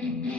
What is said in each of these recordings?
Coming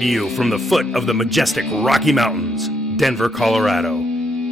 to you from the foot of the majestic Rocky Mountains, Denver, Colorado,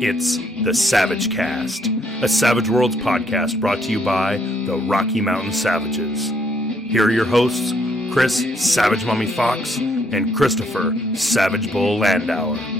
it's the Savage Cast, a Savage Worlds podcast brought to you by the Rocky Mountain Savages. Here are your hosts, Chris Savage Mummy Fox and Christopher Savage Bull Landauer.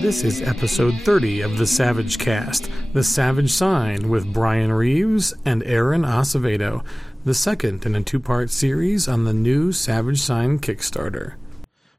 This is episode 30 of the Savage Cast, The Savage Sign, with Brian Reeves and Aaron Acevedo, the second in a two part series on the new Savage Sign Kickstarter.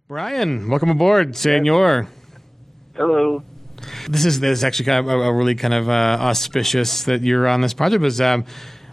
Brian, welcome aboard, Senor. Hello. This is this is actually kind of a, a really kind of uh, auspicious that you're on this project. Because um,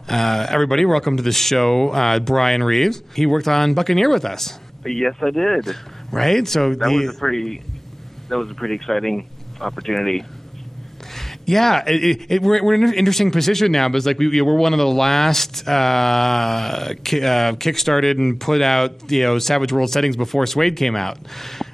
uh, everybody, welcome to the show. Uh, Brian Reeves. He worked on Buccaneer with us, Yes, I did. right? So That the- was a pretty that was a pretty exciting opportunity. Yeah, it, it, we're, we're in an interesting position now because like we we're one of the last uh, ki- uh, kickstarted and put out you know Savage World settings before SWADE came out,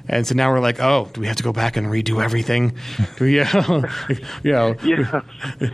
and so now we're like, oh, do we have to go back and redo everything? Do we, you know, Yeah.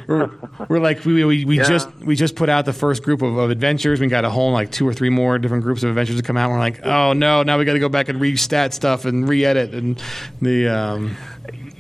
we're, we're like we, we, we Yeah. just we just put out the first group of, of adventures. We got a whole like two or three more different groups of adventures to come out. And We're like, oh no, now we got to go back and restat stuff and re-edit and the um,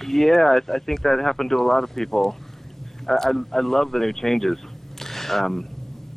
yeah, I, I think that happened to a lot of people. I, I, I love the new changes. Um,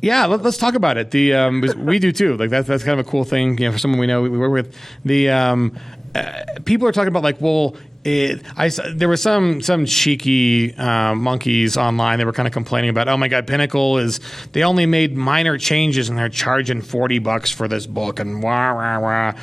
Yeah, let, us talk about it. The um, we do too. Like that's that's kind of a cool thing. You know, for someone we know we, we work with. The um, uh, people are talking about like, well, it, I there were some some cheeky uh, monkeys online. They were kind of complaining about, oh my god, Pinnacle is they only made minor changes and they're charging forty bucks for this book and wah wah wah.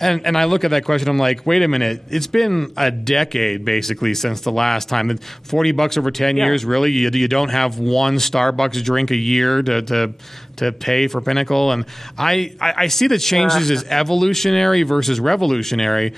And and I look at that question. I'm like, wait a minute. It's been a decade basically since the last time. Forty bucks over ten Yeah. years, really? You, you don't have one Starbucks drink a year to to, to pay for Pinnacle. And I, I, I see the changes as evolutionary versus revolutionary,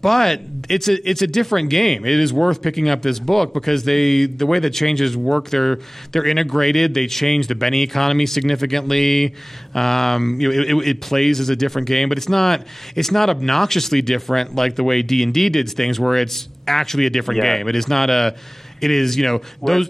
but it's a it's a different game. It is worth picking up this book because they the way the changes work, they're they're integrated. They change the Benny economy significantly. Um, you know, it, it, it plays as a different game, but it's not it's not obnoxiously different like the way D and D did things, where it's actually a different Yeah. game. It is not a. It is you know those.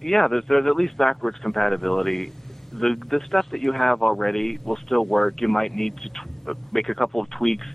yeah, there's, there's at least backwards compatibility. The the stuff that you have already will still work. You might need to t- make a couple of tweaks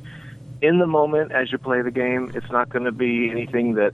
in the moment as you play the game. It's not going to be anything that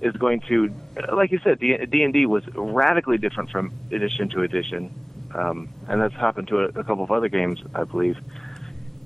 is going to, like you said, D and D was radically different from edition to edition, um, and that's happened to a, a couple of other games, I believe,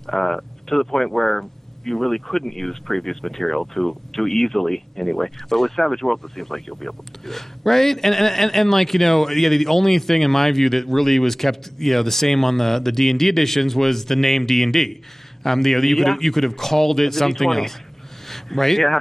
uh, to the point where you really couldn't use previous material too too easily anyway. But with Savage Worlds, it seems like you'll be able to do it. Right, and, and and and like you know, yeah, the only thing in my view that really was kept you know the same on the the D and D editions was the name D and D. Um, you know, you could Yeah. have, you could have called it The something else, right? Yeah.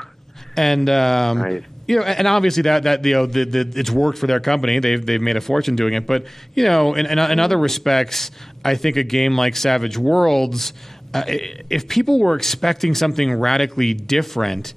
and um, Right. you know, and obviously that that you know the, the, it's worked for their company. They've they've made a fortune doing it. But you know, in, in, in other respects, I think a game like Savage Worlds, uh, if people were expecting something radically different,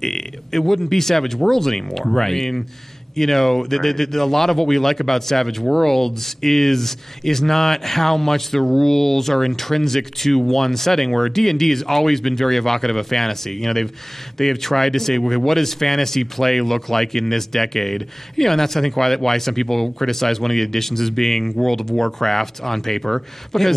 it, it wouldn't be Savage Worlds anymore. Right. I mean. You know, the, the, the, a lot of what we like about Savage Worlds is is not how much the rules are intrinsic to one setting. Where D and D has always been very evocative of fantasy. You know, they've they have tried to say, mm-hmm. okay, what does fantasy play look like in this decade? You know, and that's I think why why some people criticize one of the editions as being World of Warcraft on paper because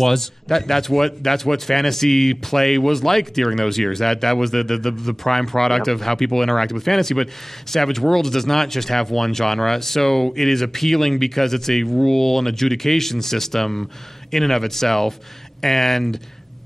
was. that that's what that's what fantasy play was like during those years. That that was the the, the, the prime product of how people interacted with fantasy. But Savage Worlds does not just have one genre, so it is appealing because it's a rule and adjudication system in and of itself. And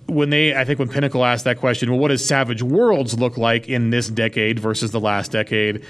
when they, I think when Pinnacle asked that question, well, what does Savage Worlds look like in this decade versus the last decade?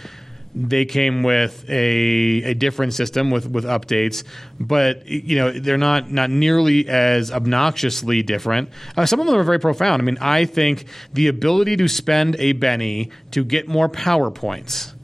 they came with a, a different system with, with updates, but you know they're not not nearly as obnoxiously different. Uh, some of them are very profound. I mean, I think the ability to spend a Benny to get more power points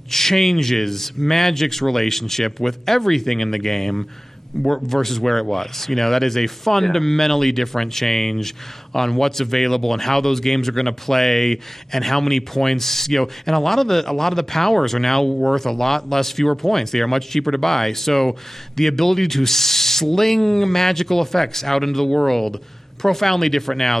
changes Magic's relationship with everything in the game versus where it was. You know, that is a fundamentally yeah. different change on what's available and how those games are going to play and how many points, you know, and a lot of the a lot of the powers are now worth a lot less fewer points. They are much cheaper to buy. So the ability to sling magical effects out into the world profoundly different now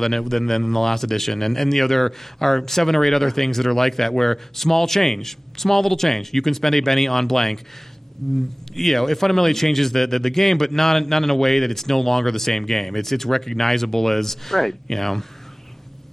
than, it, than than the last edition. And and you know there are seven or eight other things that are like that where small change, small little change. You can spend a Benny on blank you know, it fundamentally changes the, the, the, game, but not not in a way that it's no longer the same game. It's it's recognizable as right. You know,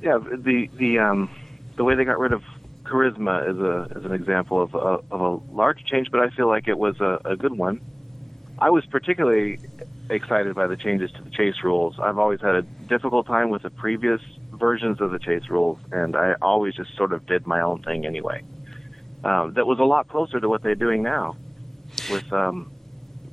yeah. The the um, the way they got rid of charisma is a is an example of a, of a large change, but I feel like it was a, a good one. I was particularly excited by the changes to the chase rules. I've always had a difficult time with the previous versions of the chase rules, and I always just sort of did my own thing anyway. Um, that was a lot closer to what they're doing now with um,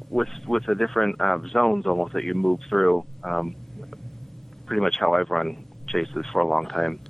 with with the different uh, zones almost that you move through. Um, pretty much how I've run chases for a long time.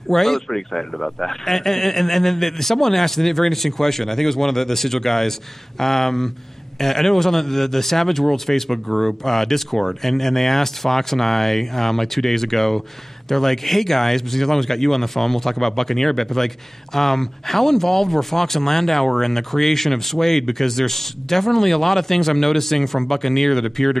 Right. I was pretty excited about that. and, and, and then the, someone asked a very interesting question. I think it was one of the, the Sigil guys. Um, I know it was on the, the, the Savage Worlds Facebook group, uh, Discord, and, and they asked Fox and I um, like two days ago they're like, hey guys, as long as we got you on the phone, we'll talk about Buccaneer a bit. But like, um, how involved were Fox and Landauer in the creation of SWADE? Because there's definitely a lot of things I'm noticing from Buccaneer that appear to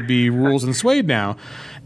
be rules in SWADE now.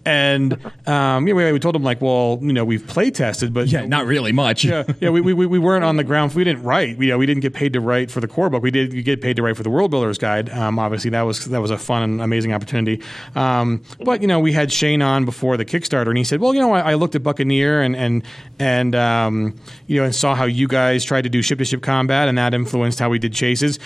And um, yeah, we, we told him like, well, you know, we've play tested, but yeah, not really much. yeah, yeah, we, we, we weren't on the ground. We didn't write. We, you know, we didn't get paid to write for the core book. We did get paid to write for the World Builders Guide. Um, obviously, that was that was a fun and amazing opportunity. Um, but you know, we had Shane on before the Kickstarter, and he said, well, you know, I, I looked at Buccaneer and and and um, you know, and saw how you guys tried to do ship to ship combat, and that influenced how we did chases.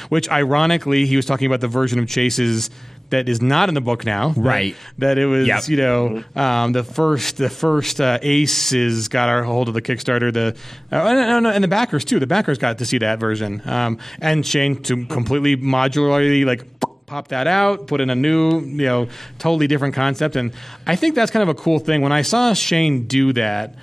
Which, ironically, he was talking about the version of chases that is not in the book now. Right. That, that it was, yep. you know, um, the first the first uh, aces got our hold of the Kickstarter. The uh, and, and, the backers too. The backers got to see that version. Um, and Shane to completely modularly like pop that out, put in a new, you know, totally different concept. And I think that's kind of a cool thing. When I saw Shane do that.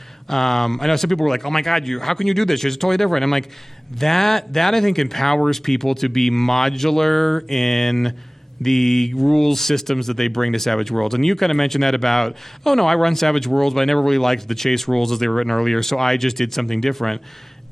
Um, I know some people were like, "Oh my God, you! How can you do this? It's totally different." I'm like, that that I think empowers people to be modular in the rules systems that they bring to Savage Worlds. And you kind of mentioned that about, oh no, I run Savage Worlds, but I never really liked the chase rules as they were written earlier, so I just did something different.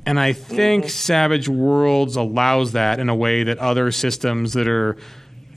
And I think mm-hmm. Savage Worlds allows that in a way that other systems that are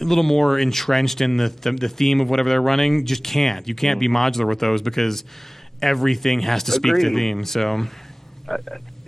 a little more entrenched in the th- the theme of whatever they're running just can't. You can't mm. be modular with those because everything has to Agreed. speak to theme. So,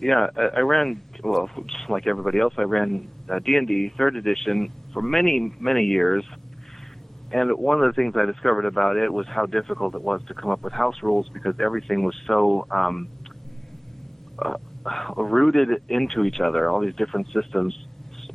yeah, I, I ran well, like everybody else. I ran uh, D and D Third Edition for many many years, and one of the things I discovered about it was how difficult it was to come up with house rules because everything was so um, uh, rooted into each other. All these different systems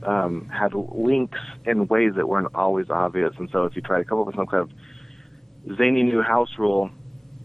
um, had links in ways that weren't always obvious, and so if you try to come up with some kind of zany new house rule,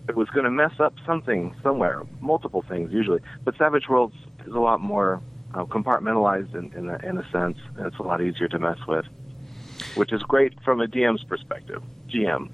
it was going to mess up something somewhere, multiple things usually. But Savage Worlds is a lot more uh, compartmentalized in, in, a, in a sense, and it's a lot easier to mess with, which is great from a DM's perspective, GM.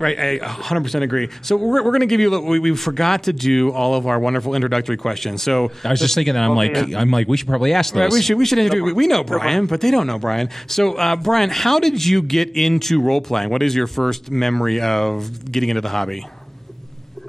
Right, I 100% agree. So we're, we're going to give you. We, we forgot to do all of our wonderful introductory questions. So I was just thinking that I'm like yeah. I'm like we should probably ask those. Right, we should we should introduce. We know Brian, but they don't know Brian. So uh, Brian, how did you get into role playing? What is your first memory of getting into the hobby?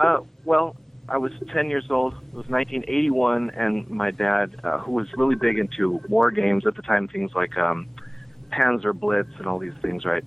Uh, well, I was 10 years old. It was 1981, and my dad, uh, who was really big into war games at the time, things like um, Panzer Blitz and all these things, right?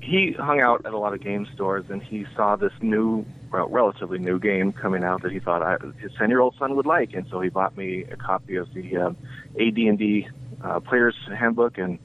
He hung out at a lot of game stores, and he saw this new, well, relatively new game coming out that he thought I, his 10-year-old son would like, and so he bought me a copy of the um, AD&D uh, Player's Handbook and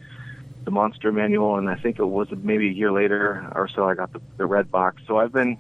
the Monster Manual, and I think it was maybe a year later or so I got the, the red box. So I've been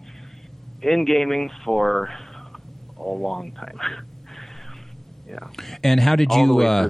in gaming for a long time. yeah. And how did All you? Uh,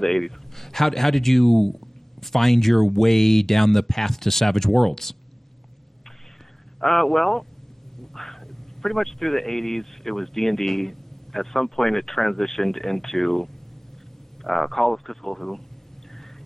how how did you find your way down the path to Savage Worlds? Uh, well, pretty much through the '80s, it was D and D. At some point, it transitioned into uh, Call of Cthulhu,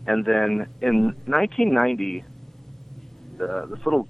and then in 1990, the, this little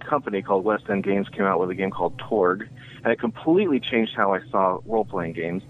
company called West End Games came out with a game called Torg, and it completely changed how I saw role playing games.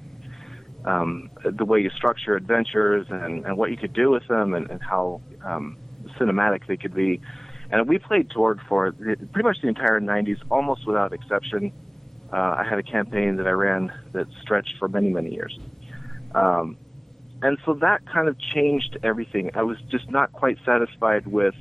Um, the way you structure adventures and, and what you could do with them and, and how um, cinematic they could be. And we played Torg for pretty much the entire 90s, almost without exception. Uh, I had a campaign that I ran that stretched for many, many years. Um, and so that kind of changed everything. I was just not quite satisfied with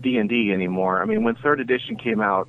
D&D anymore. I mean, when third edition came out,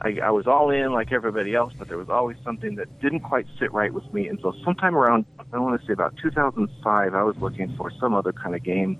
I, I was all in like everybody else, but there was always something that didn't quite sit right with me. And so sometime around, I want to say about 2005, I was looking for some other kind of game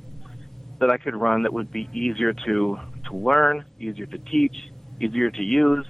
that I could run that would be easier to to learn, easier to teach, easier to use.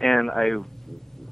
And I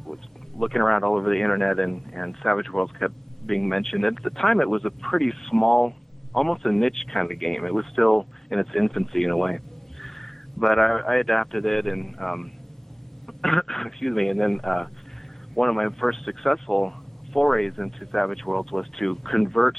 was looking around all over the internet, and and Savage Worlds kept being mentioned. At the time, it was a pretty small, almost a niche kind of game. It was still in its infancy in a way, but I, I adapted it, and um, excuse me, and then uh, one of my first successful forays into Savage Worlds was to convert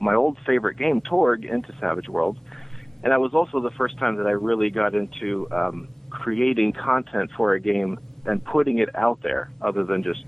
my old favorite game, Torg, into Savage Worlds. And that was also the first time that I really got into um, creating content for a game and putting it out there, other than just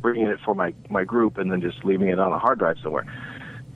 bringing it for my, my group and then just leaving it on a hard drive somewhere.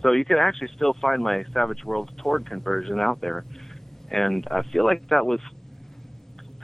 So you can actually still find my Savage Worlds Torg conversion out there. And I feel like that was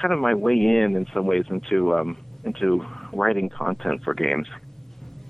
kind of my way in, in some ways, into um, into writing content for games.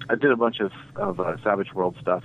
I did a bunch of, of uh, Savage World stuff.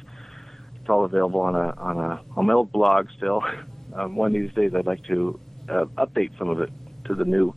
It's all available on a on a on my old blog still. Um, one of these days, I'd like to uh, update some of it to the new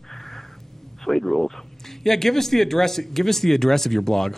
SWADE rules. Yeah, give us the address. Give us the address of your blog.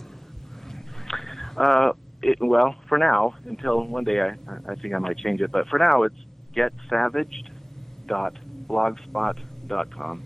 Uh, it, well, for now, until one day I, I think I might change it, but for now it's getsavaged.blogspot.com.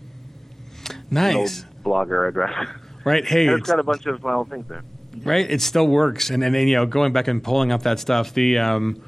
Nice, blogger address. right? Hey, it's it's, got a bunch of my old things there. right? It still works, and and, and you know, going back and pulling up that stuff, the. Um,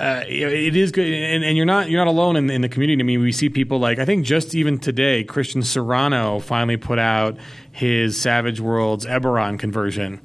uh, it is good, and, and you're not you're not alone in, in the community. I mean, we see people like I think just even today, Christian Serrano finally put out his Savage Worlds Eberron conversion,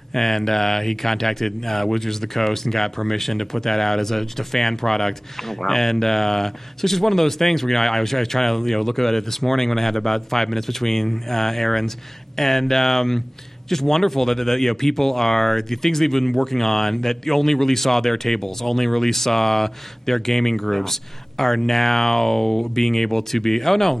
and uh, he contacted uh, Wizards of the Coast and got permission to put that out as a just a fan product. Oh, wow. And uh, so it's just one of those things where you know I, I, was, I was trying to you know look at it this morning when I had about five minutes between uh, errands, and. Um, just wonderful that, that you know people are the things they've been working on that only really saw their tables, only really saw their gaming groups, are now being able to be. Oh no,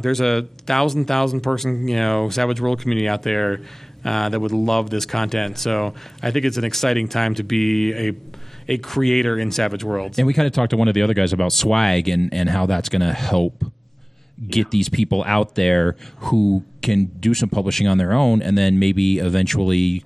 there's a thousand thousand person you know Savage World community out there uh, that would love this content. So I think it's an exciting time to be a a creator in Savage Worlds. And we kind of talked to one of the other guys about swag and, and how that's going to help get these people out there who can do some publishing on their own and then maybe eventually,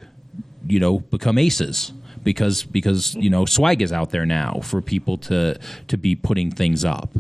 you know, become aces because because you know swag is out there now for people to to be putting things up.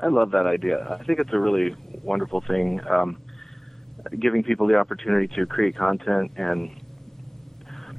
I love that idea. I think it's a really wonderful thing, um, giving people the opportunity to create content and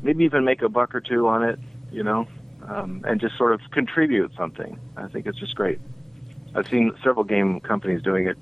maybe even make a buck or two on it, you know, um, and just sort of contribute something. I think it's just great. I've seen several game companies doing it.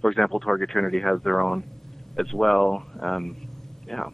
For example, Target Trinity has their own as well. Um, yeah,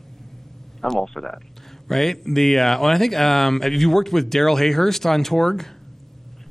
I'm all for that. right? The uh, well, I think um, have you worked with Darrell Hayhurst on Torg?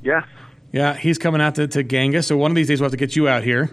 Yeah, Yeah, he's coming out to, to Genghis. So one of these days we'll have to get you out here.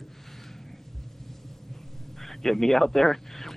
Get me out there.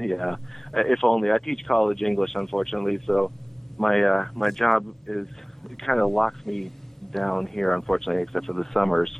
yeah, if only. I teach college English, unfortunately, so my uh, my job is it kind of locks me down here, unfortunately, except for the summers.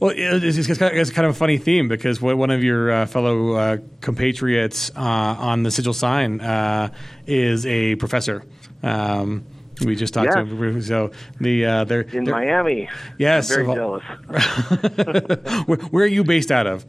Well, it's, it's, kind of, it's kind of a funny theme because one of your uh, fellow uh, compatriots uh, on the sigil sign uh, is a professor. Um, we just talked to him. So the uh, they're, In they're- Miami, Yes, I'm very well- jealous. where, where are you based out of?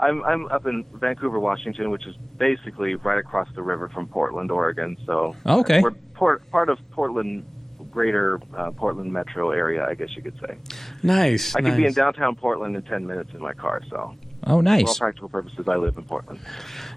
I'm I'm up in Vancouver, Washington, which is basically right across the river from Portland, Oregon. So Okay. we're port, part of Portland, greater uh, Portland metro area, I guess you could say. Nice. I could be in downtown Portland in 10 minutes in my car. So, Oh, nice. for all practical purposes, I live in Portland.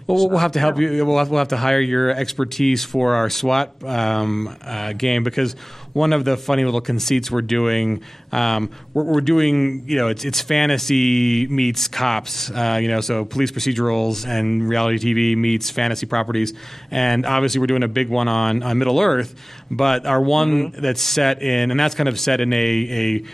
Well, we'll- we'll have to help you. We'll have, we'll have to hire your expertise for our SWAT um, uh, game because one of the funny little conceits we're doing, um, we're, we're doing, you know, it's it's fantasy meets cops, uh, you know, so police procedurals and reality TV meets fantasy properties, and obviously we're doing a big one on, on Middle Earth, but our one that's set in, and that's kind of set in a, a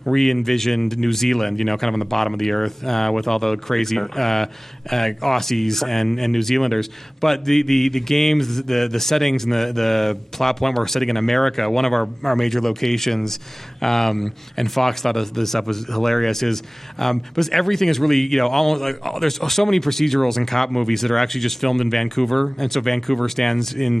re-envisioned New Zealand, you know, kind of on the bottom of the earth uh, with all the crazy uh, uh, Aussies and, and New Zealanders. But the, the, the games, the, the settings, and the, the plot point we're setting in America, one of our, our major locations. Um, and Fox thought this up was hilarious. Is um, because everything is really you know almost like oh, there's so many procedurals and cop movies that are actually just filmed in Vancouver, and so Vancouver stands in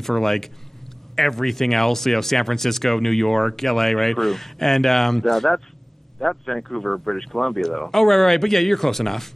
for like everything else. You know, San Francisco, New York, L.A. Right? True. And um, Now that's that's Vancouver, British Columbia, though. Oh, right, right, right. But yeah, you're close enough.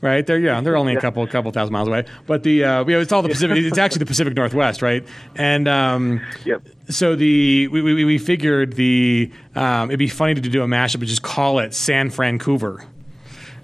Right, they're yeah, they're only a couple, couple thousand miles away. But the uh, you know, it's all the Pacific. It's actually the Pacific Northwest, right? And um, Yep. so the we, we, we figured the um, it'd be funny to do a mashup and just call it San Francouver.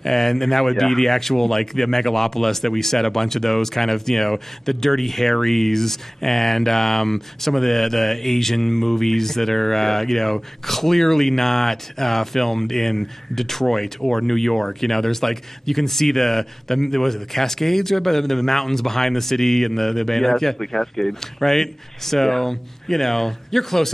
And, and that would Yeah. be the actual like the megalopolis that we set a bunch of those kind of you know the Dirty Harrys and um, some of the the Asian movies that are uh, you know clearly not uh, filmed in Detroit or New York. You know, there's like you can see the the was it the Cascades or the, the mountains behind the city and the the bay. Yes, like, yeah, the Cascades. right? So you know you're close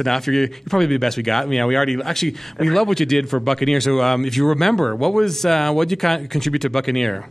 enough. You're, you're probably the best we got. You know, we already actually we love what you did for Buccaneer. So um, if you remember, what was uh, what did you con- contribute to Buccaneer?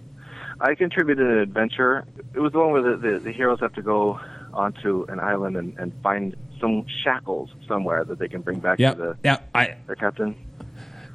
I contributed an adventure. It was the one where the, the, the heroes have to go onto an island and, and find some shackles somewhere that they can bring back Yeah, to the, yeah, I their captain.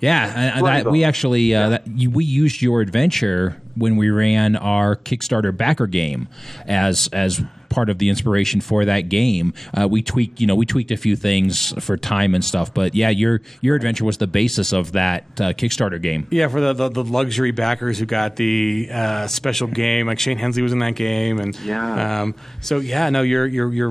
Yeah, and- and that, we actually uh, that, you, we used your adventure when we ran our Kickstarter backer game as as part of the inspiration for that game. Uh, we tweaked, you know, we tweaked a few things for time and stuff, but yeah, your your adventure was the basis of that uh, Kickstarter game. Yeah, for the, the, the luxury backers who got the uh, special game, like Shane Hensley was in that game, and Yeah. Um, so yeah, no, you're you're you're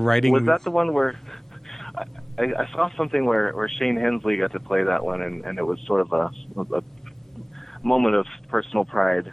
writing. Was that the one where I, I saw something where, where Shane Hensley got to play that one, and, and it was sort of a, a moment of personal pride.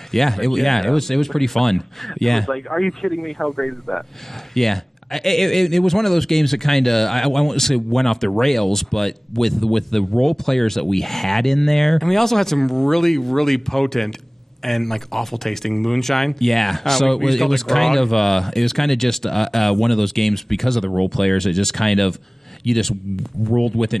Yeah, it, yeah, it was it was pretty fun. It Yeah, was like, are you kidding me? How great is that? Yeah. It, it, it was one of those games that kind of I, I won't say went off the rails, but with with the role players that we had in there, and we also had some really really potent and like awful tasting moonshine. Yeah, Uh, so we- it we was it was it kind of uh, it was kind of just uh, uh, one of those games because of the role players. It just kind of you just rolled with it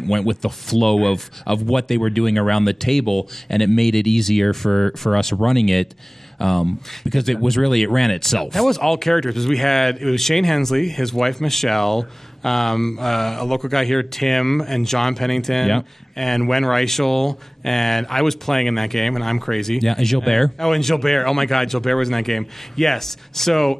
and went with the flow of of what they were doing around the table, and it made it easier for for us running it um, because it was really it ran itself. That was all characters because we had it was Shane Hensley, his wife Michelle, um, uh, a local guy here, Tim, and John Pennington, Yep. and Wen Reichel, and I was playing in that game, and I'm crazy. yeah, and Gilbert. Oh, and Gilbert. Oh my God, Gilbert was in that game. Yes. So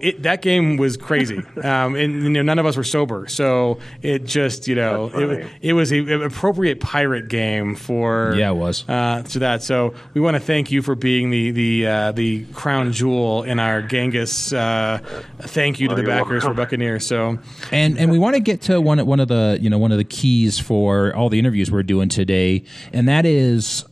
it, that game was crazy, um, and you know, none of us were sober. So it just you know it, it was a, an appropriate pirate game for Yeah, it was. uh, to that. So we want to thank you for being the the uh, the crown jewel in our Genghis. Uh, thank you to Oh, the you're backers for welcome. Buccaneer. So and and we want to get to one one of the you know one of the keys for all the interviews we're doing today, and that is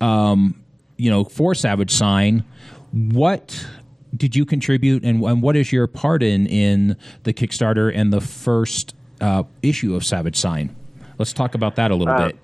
um, you know for Savage Sign, what did you contribute, and, and what is your part in in the Kickstarter and the first uh, issue of Savage Sign? Let's talk about that a little Uh, bit.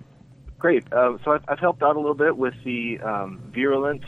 Great. Uh, so I've, I've helped out a little bit with the um, virulent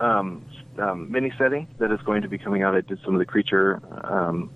um, um, mini setting that is going to be coming out. I did some of the creature um,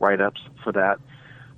write ups for that.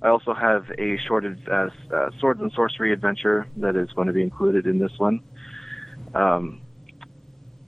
I also have a short uh, uh, swords and sorcery adventure that is going to be included in this one. Um,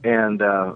and uh,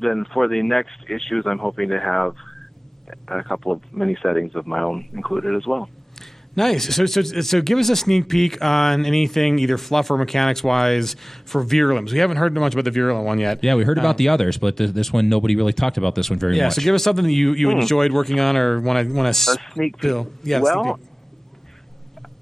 then for the next issues, I'm hoping to have a couple of mini settings of my own included as well. nice. So so so give us a sneak peek on anything either fluff or mechanics wise for Virulent. We haven't heard much about the Virulent one yet. Yeah, we heard about the others, but th- this one nobody really talked about this one very Yeah. much. So give us something that you you enjoyed working on or want to want to A sneak peek. Yeah. well, peek.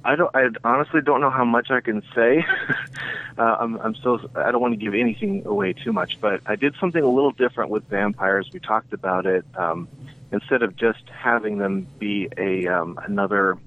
I don't. I honestly don't know how much I can say. uh, I'm. I'm so. I don't want to give anything away too much, but I did something a little different with vampires. We talked about it. Um, instead of just having them be a um, another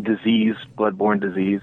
disease, bloodborne disease,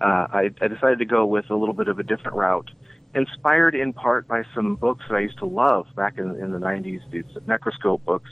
uh, I, I decided to go with a little bit of a different route. Inspired in part by some books that I used to love back in, in the 90s, these necroscope books.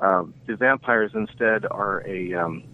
Um, the vampires instead are a um,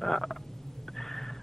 uh,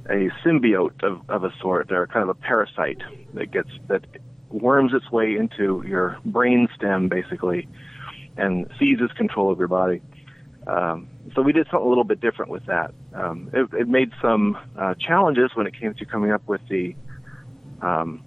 a symbiote of, of a sort. They're kind of a parasite that gets that worms its way into your brain stem basically and seizes control of your body. Um, so we did something a little bit different with that. Um, it, it made some uh, challenges when it came to coming up with the um,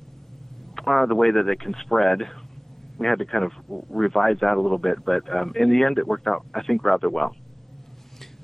uh, the way that it can spread. We had to kind of revise that a little bit, but um, in the end, it worked out, I think, rather well.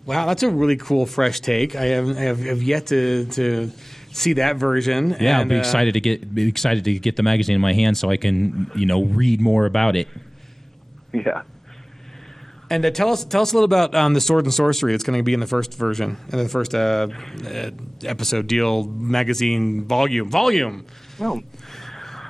Wow, that's a really cool, fresh take. I have, I have, have yet to to see that version. Yeah, I'll be uh, excited to get be excited to get the magazine in my hand so I can you know read more about it. Yeah. And uh, tell us tell us a little about um, the sword and sorcery that's going to be in the first version, in the first uh, uh, episode deal magazine volume volume. Well,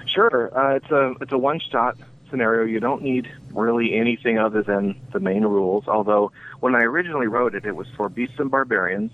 sure. Uh, it's a it's a one shot scenario. You don't need really anything other than the main rules. Although when I originally wrote it, it was for Beasts and Barbarians,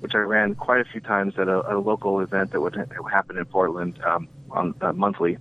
which I ran quite a few times at a, a local event that would, that would happen in Portland um, on uh, monthly.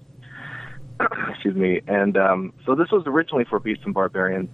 Excuse me. And um, so this was originally for Beasts and Barbarians.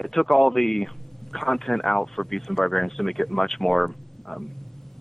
It took all the content out for Beasts and Barbarians to make it much more um,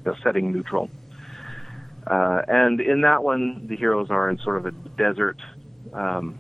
you know, setting neutral. Uh, and in that one, the heroes are in sort of a desert um,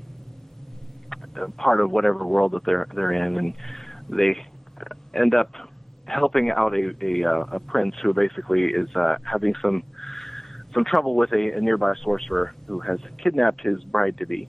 part of whatever world that they're they're in, and they end up helping out a a, uh, a prince who basically is uh, having some some trouble with a, a nearby sorcerer who has kidnapped his bride to be.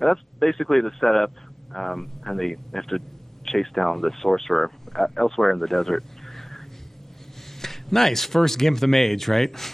And that's basically the setup, um, and they have to chase down the sorcerer uh, elsewhere in the desert. Nice first Gimp the Mage, right?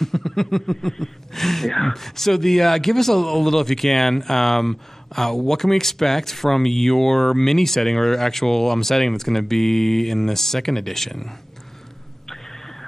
Yeah. So the uh, give us a, a little, if you can. Um, uh, what can we expect from your mini setting or actual um, setting that's going to be in the second edition?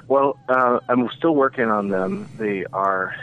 Well, uh, I'm still working on them. They are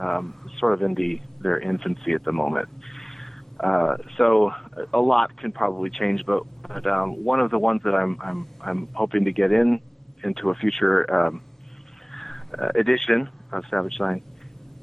um, sort of in the, their infancy at the moment. Uh, so a lot can probably change, but, but um, one of the ones that I'm, I'm, I'm hoping to get in into a future um, uh, edition of Savage Line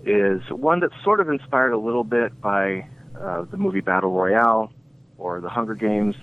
is one that's sort of inspired a little bit by uh, the movie Battle Royale or the Hunger Games,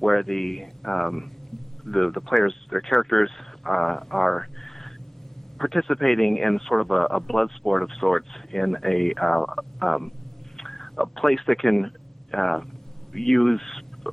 where the um, the the players, their characters, uh, are participating in sort of a, a blood sport of sorts in a uh, um, a place that can uh, use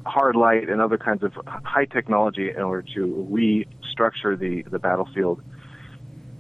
hard light and other kinds of high technology in order to restructure the the battlefield.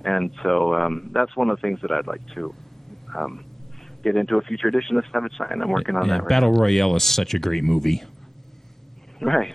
And so um, that's one of the things that I'd like to um, get into a future edition of Savage Sign. I'm working on Yeah, that right Battle Royale is such a great movie. Right.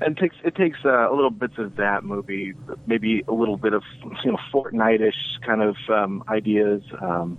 And it takes it takes uh, a little bits of that movie, maybe a little bit of you know Fortnite-ish kind of um, ideas. Um,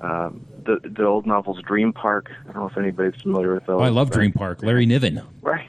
um, the the old novels Dream Park. I don't know if anybody's familiar with those. Oh, I love Dream Park. Larry Niven. Right.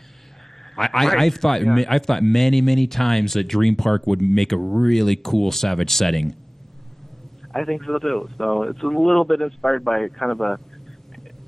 I, I, Right, I've thought yeah. I've thought many many times that Dream Park would make a really cool Savage setting. I think so too. So it's a little bit inspired by kind of a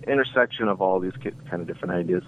intersection of all these kind of different ideas.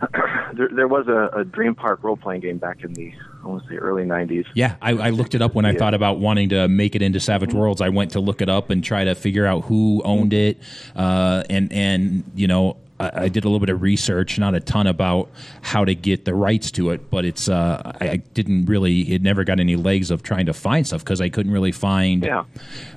there, there was a, a Dream Park role playing game back in the I want to say early '90s. Yeah, I, I looked it up when I Yeah. thought about wanting to make it into Savage Worlds. I went to look it up and try to figure out who owned it, uh, and and you know. I I did a little bit of research, not a ton about how to get the rights to it, but it's uh, I I didn't really. It never got any legs of trying to find stuff because I couldn't really find Yeah.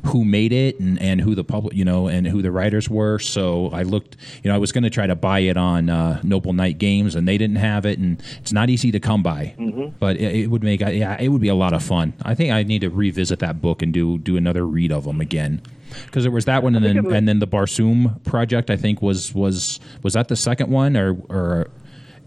who made it and, and who the public, you know, and who the writers were. So I looked, you know, I was going to try to buy it on uh, Noble Knight Games, and they didn't have it, and it's not easy to come by. Mm-hmm. But it, it would make, yeah, it would be a lot of fun. I think I need to revisit that book and do do another read of them again. Because there was that one, and then was- and then the Barsoom project. I think was was was that the second one, or or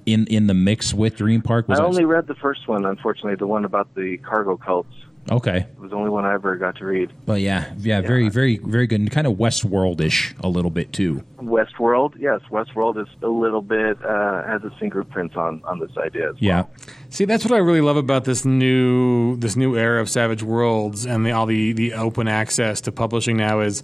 in in the mix with Dream Park? Was I that- only read the first one, unfortunately, the one about the cargo cults. Okay? It was the only one I ever got to read. But yeah, yeah, very very very good, and kind of Westworld-ish a little bit too. Westworld, yes, Westworld is a little bit uh, has its fingerprints on on this idea. As well. Yeah. See, that's what I really love about this new this new era of Savage Worlds and the, all the the open access to publishing now is.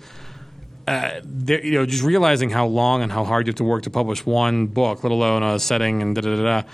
Uh, you know, just realizing how long and how hard you have to work to publish one book, let alone a setting and da da da. da.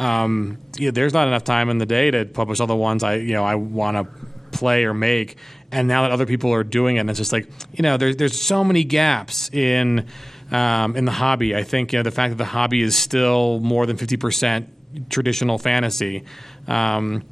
Um, you know, there's not enough time in the day to publish all the ones I you know I want to play or make. And now that other people are doing it, and it's just like you know, there's there's so many gaps in um, in the hobby. I think you know the fact that the hobby is still more than fifty percent traditional fantasy. Um,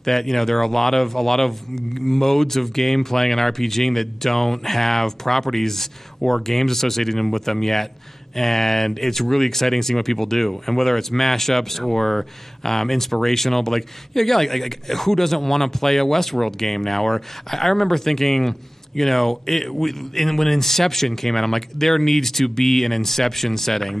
that you know there are a lot of a lot of modes of game playing and RPGing that don't have properties or games associated with them yet. And it's really exciting seeing what people do, and whether it's mashups or um, inspirational. But like, yeah, yeah, like, like, like who doesn't want to play a Westworld game now? Or I, I remember thinking you know, it, we, in, when Inception came out, I'm like, there needs to be an Inception setting.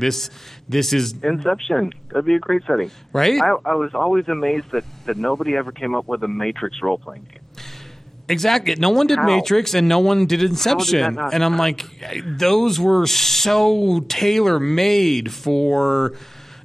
This this is Inception. That'd be a great setting. right. I, I was always amazed that, that nobody ever came up with a Matrix role playing game. Exactly. No one did How? Matrix and no one did Inception. not- and I'm like, those were so tailor made for,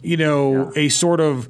you know, a sort of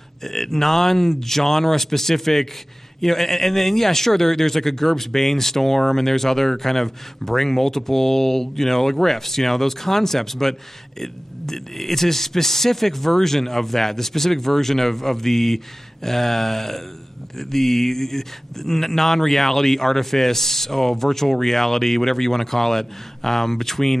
non genre specific. You know, and, and then yeah, sure. There, there's like a GURPS Bainstorm, and there's other kind of bring multiple, you know, like riffs, you know, those concepts. But it, it's a specific version of that, the specific version of of the uh, the non-reality artifice or virtual reality, whatever you want to call it, um, between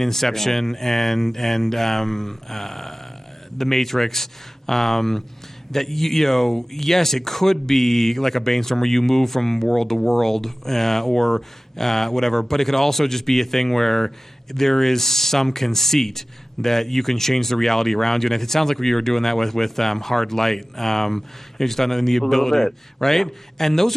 Inception and and um, uh, the Matrix. Um, that you, you know, yes, it could be like a brainstorm where you move from world to world uh, or uh, whatever, but it could also just be a thing where there is some conceit that you can change the reality around you. And it sounds like you were doing that with with um, Hard Light, um, you know, just on the ability, right? And those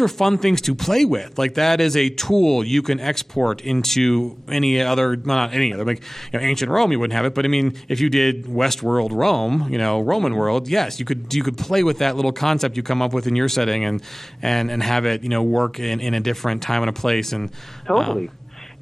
are fun things to play with. Like that is a tool you can export into any other, well, not any other, like you know, ancient Rome, you wouldn't have it. But I mean, if you did Westworld Rome, you know, Roman world, yes, you could you could play with that little concept you come up with in your setting and and and have it, you know, work in, in a different time and a place. And um, Totally.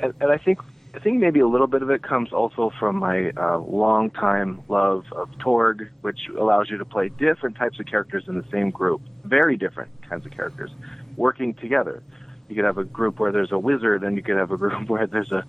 and, and I think I think maybe a little bit of it comes also from my uh, long time love of Torg, which allows you to play different types of characters in the same group, very different kinds of characters, working together. You could have a group where there's a wizard, and you could have a group where there's a.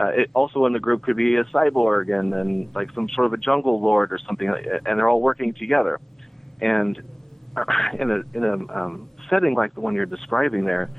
Uh, it also in the group could be a cyborg and then like some sort of a jungle lord or something, like- and they're all working together. And in a in a um, setting like the one you're describing there,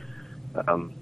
um,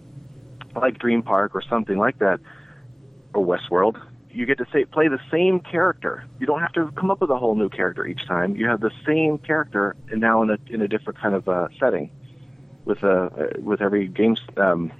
like Dream Park or something like that, or Westworld, you get to say play the same character. You don't have to come up with a whole new character each time. You have the same character, and now in a in a different kind of uh, setting, with uh, with every game. Um,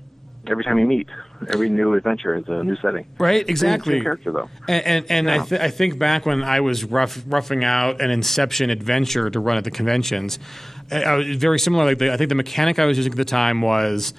every time you meet, every new adventure is a new setting. right, exactly. Same character though. And and, and I, th- I think back when I was rough, roughing out an Inception adventure to run at the conventions, I, I was very similar. Like the, I think the mechanic I was using at the time was.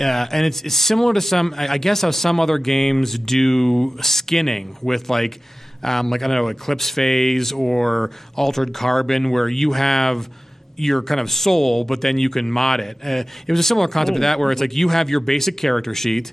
Uh, and it's, it's similar to some, I guess, how some other games do skinning with like, um, like I don't know, Eclipse Phase or Altered Carbon, where you have your kind of soul, but then you can mod it. Uh, it was a similar concept to that, where it's like you have your basic character sheet,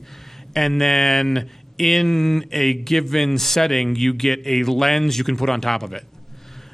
and then in a given setting, you get a lens you can put on top of it.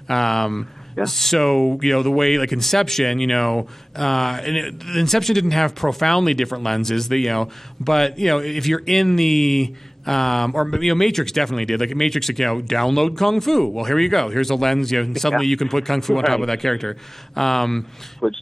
Um, Yeah. So you know the way like Inception, you know, uh, and it, Inception didn't have profoundly different lenses, the, you know, but you know if you're in the um, or you know Matrix definitely did like Matrix, like, you know, download kung fu. Well, here you go. Here's a lens. You know, and suddenly Yeah. you can put kung fu on top of that character. Um, Which,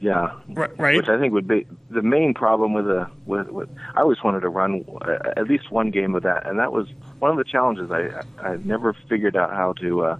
yeah, ri- right? which I think would be the main problem with a with, with I always wanted to run uh, at least one game of that, and that was one of the challenges I I never figured out how to uh,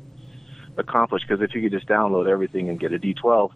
accomplish because if you could just download everything and get a D12,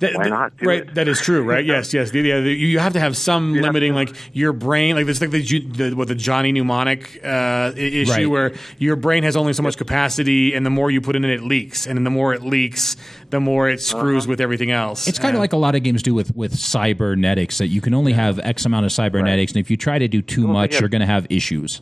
That, Why that- not do right, it? that is true, right? yes, yes. The, yeah, the, you have to have some have limiting, to- like your brain, like this, like the, the what the Johnny Mnemonic uh, issue, Right. where your brain has only so much capacity, and the more you put in it, it leaks, and then the more it leaks, the more it screws with everything else. It's kind of And- like a lot of games do with with cybernetics that you can only have X amount of cybernetics, and if you try to do too Well, much, yeah. you're going to have issues.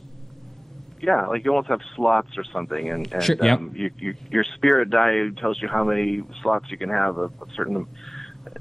Yeah, like you almost have slots or something, and, and Sure, yep. um, you, you, your spirit die tells you how many slots you can have of a certain.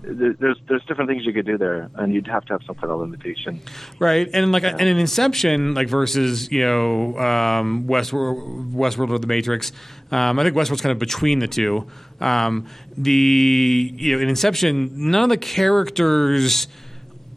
there- There's there's different things you could do there, and you'd have to have some kind of limitation. right? And like, and in Inception, like versus you know um, Westworld, Westworld or the Matrix, um, I think Westworld's kind of between the two. Um, the you know in Inception, none of the characters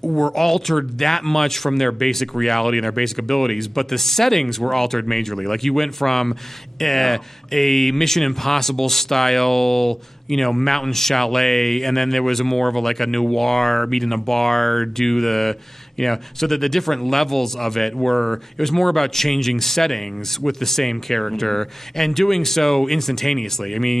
were altered that much from their basic reality and their basic abilities, but the settings were altered majorly. Like you went from uh, a Mission Impossible style, you know, mountain chalet, and then there was a more of a like a noir, meet in a bar, do the, you know, so that the different levels of it were. It was more about changing settings with the same character and doing so instantaneously. I mean,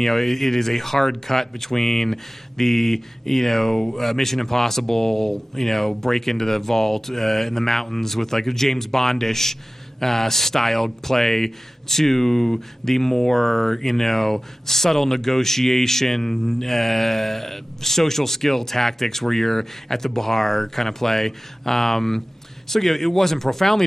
you know, it, it is a hard cut between the, you know, uh, Mission Impossible, you know, break into the vault uh, in the mountains with like James Bondish uh, style play to the more you know subtle negotiation, uh, social skill tactics where you're at the bar kind of play. Um, so you know, it wasn't profoundly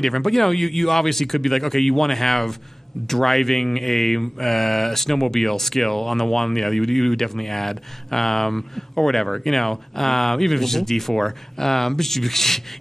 different, but you know, you, you obviously could be like, okay, you want to have driving a uh, snowmobile skill on the one, you know, you, would- you would definitely add, um, or whatever, you know, uh, even if it's just D four, um, but you,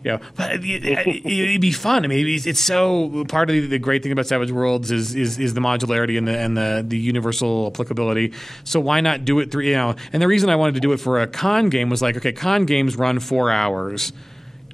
you know, but it, would be fun. I mean, it's, it's so part of the, the great thing about Savage Worlds is is, is the modularity and the and the, the universal applicability. So why not do it through, you know? And the reason I wanted to do it for a con game was like, okay, con games run four hours.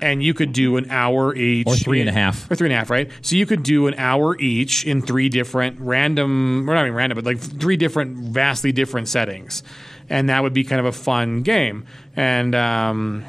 And you could do an hour each, Or three and a in- half. or three and a half, right? So you could do an hour each in three different random, or not even random, but like three different, vastly different settings, and that would be kind of a fun game. And um,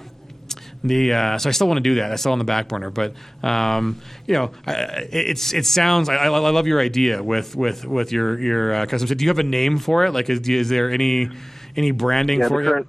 the uh, so I still want to do that. I still on the back burner, but um, you know, I, it's it sounds. I, I I love your idea with with with your your uh, custom. set. Do you have a name for it? Like, is, is there any any branding Yeah, for the it?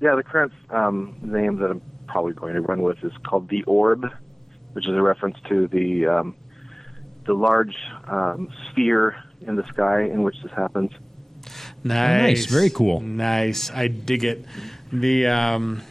yeah, the current um, name that I'm probably going to run with is called the Orb, which is a reference to the um, the large um, sphere in the sky in which this happens. Nice, nice. Very cool. Nice, I dig it. The um,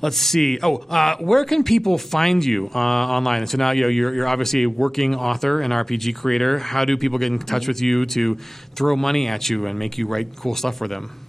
let's see. Oh, uh, where can people find you uh, online? So now you know you're, you're obviously a working author and RPG creator. How do people get in touch with you to throw money at you and make you write cool stuff for them?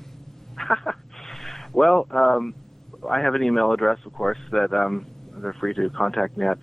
Well, um, I have an email address, of course, that um, they're free to contact me at,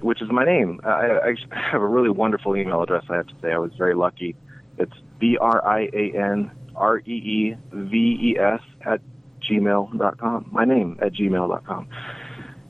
which is my name. Uh, I, I have a really wonderful email address. I have to say, I was very lucky. It's b r i a n r e e v e s at gmail dot com. My name at gmail dot com.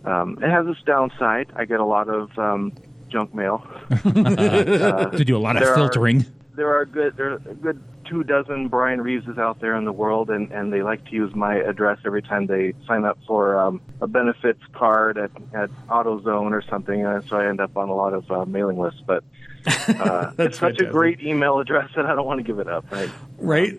Um, it has this downside. I get a lot of um, junk mail. to do a lot of there are- filtering. there are good there are good two dozen Brian Reeveses out there in the world, and and they like to use my address every time they sign up for um, a benefits card at at AutoZone or something. And so I end up on a lot of uh, mailing lists, but. Uh, it's such fantastic. a great email address that I don't want to give it up. Right? Right?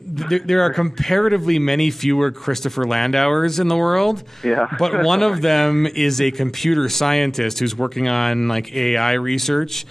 There, there are comparatively many fewer Christopher Landauers in the world. Yeah. But one of them is a computer scientist who's working on like AI research.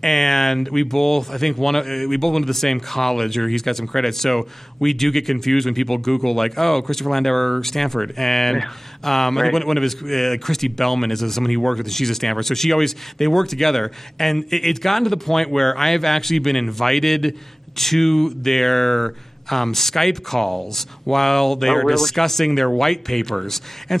And we both, I think one, of, uh, we both went to the same college, or he's got some credits. So we do get confused when people Google like, "Oh, Christopher Landauer, Stanford," and um, I think one, one of his, uh, Christy Bellman is someone he worked with, and she's a Stanford. So she always they work together, and it, it's gotten to the point where I have actually been invited to their um, Skype calls while they Oh, are really? discussing their white papers. And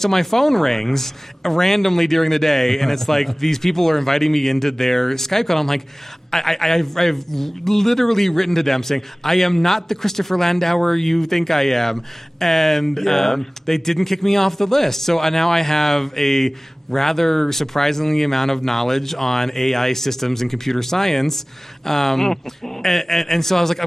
so my phone rings randomly during the day, and it's like these people are inviting me into their Skype call. I'm like, I, I, I've, I've literally written to them saying, I am not the Christopher Landauer you think I am. And Yeah. um, they didn't kick me off the list. So uh, now I have a rather surprisingly amount of knowledge on AI systems and computer science. Um, and, and, and so I was like, oh,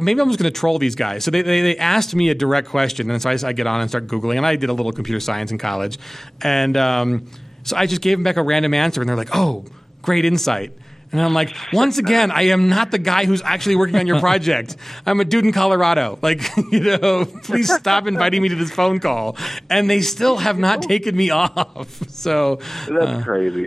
maybe I'm just going to troll these guys. So they, they, they asked me a direct question. And so I, I get on and start Googling. And I did a little computer science in college. And um, so I just gave them back a random answer. And they're like, oh, great insight. And I'm like, once again, I am not the guy who's actually working on your project. I'm a dude in Colorado. Like, you know, please stop inviting me to this phone call. And they still have not taken me off. So, That's crazy.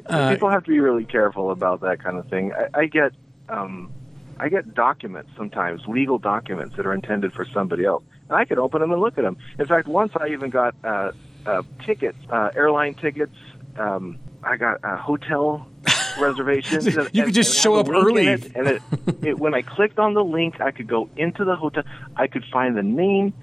People have to be really careful about that kind of thing. I, I get um, I get documents sometimes, legal documents that are intended for somebody else, and I could open them and look at them. In fact, once I even got uh, uh, tickets, uh, airline tickets. Um, I got a hotel reservations. and- You could just show up a link in early. it, and it, it, when I clicked on the link, I could go into the hotel. I could find the name.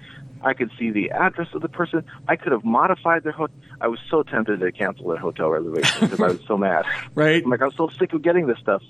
I could see the address of the person. I could have modified their hotel. I was so tempted to cancel their hotel reservation because I was so mad. right? I'm like, I'm so sick of getting this stuff.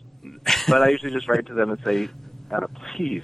But I usually just write to them and say, uh, please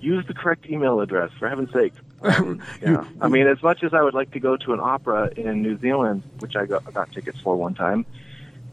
use the correct email address for heaven's sake. Um, yeah. I mean, as much as I would like to go to an opera in New Zealand, which I got, I got tickets for one time,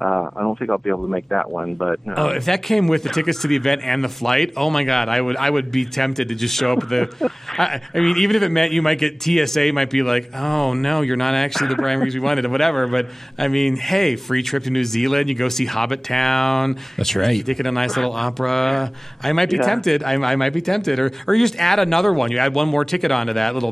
uh, I don't think I'll be able to make that one. But uh, Oh, if that came with the tickets to the event and the flight, oh my god, I would I would be tempted to just show up. The, I, I mean, even if it meant you might get TSA, might be like, oh no, you're not actually the Brian Reeves we wanted, or whatever. But I mean, hey, free trip to New Zealand, you go see Hobbit Town. That's right. You take it a nice little opera. I might be Yeah. tempted. I, I might be tempted, or or you just add another one. You add one more ticket onto that little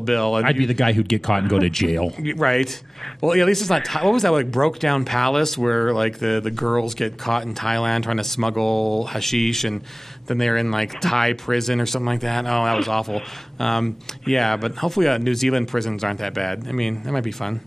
bill. And I'd you, be the guy who'd get caught and go to jail. Right. Well, yeah, at least it's not. Thai- what was that like? Brokedown Palace where like the the girls get caught in Thailand trying to smuggle hashish, and then they're in like Thai prison or something like that. Oh, that was awful. Um, yeah, but hopefully uh, New Zealand prisons aren't that bad. I mean, that might be fun.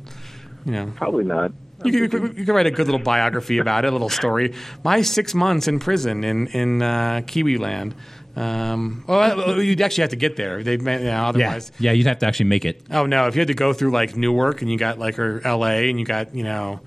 You know. probably not. You could, you could write a good little biography about it, a little story. My six months in prison in in uh, Kiwi land. Um, well, you'd actually have to get there. They, you know, Yeah, otherwise. yeah, you'd have to actually make it. Oh no! If you had to go through like Newark and you got like or L.A. and you got you know,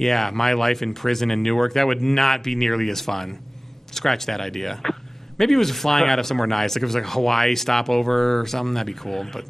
yeah, my life in prison in Newark, that would not be nearly as fun. Scratch that idea. Maybe it was flying out of somewhere nice, like it was like a Hawaii stopover or something. That'd be cool. But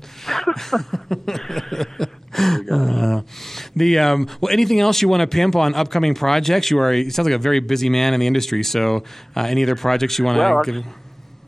Uh, the um, well, anything else you want to pimp on upcoming projects? You are it sounds like a very busy man in the industry. So, uh, any other projects you want to Well, give?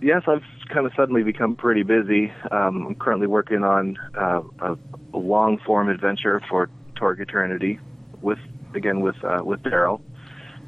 Yes, I've kind of suddenly become pretty busy. Um, I'm currently working on uh, a, a long form adventure for Torg Eternity with again with uh, with Darrell,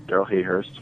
Darrell Hayhurst.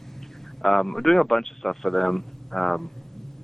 Um, I'm doing a bunch of stuff for them, um,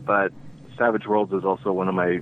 but Savage Worlds is also one of my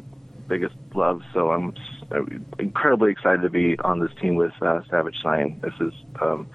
biggest loves. So I'm uh, incredibly excited to be on this team with uh, Savage Sign. This is um,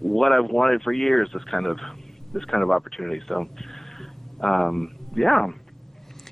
what I've wanted for years. This kind of this kind of opportunity. So um, yeah.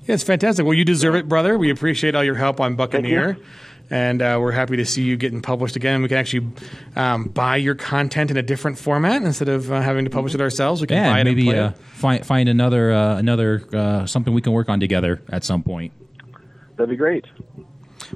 Yeah, it's fantastic. Well, you deserve it, brother. We appreciate all your help on Buccaneer. Thank And uh, we're happy to see you getting published again. We can actually um, buy your content in a different format instead of uh, having to publish it ourselves. We can Yeah, buy it and maybe and play uh, it. find find another uh, another uh, something we can work on together at some point. That'd be great.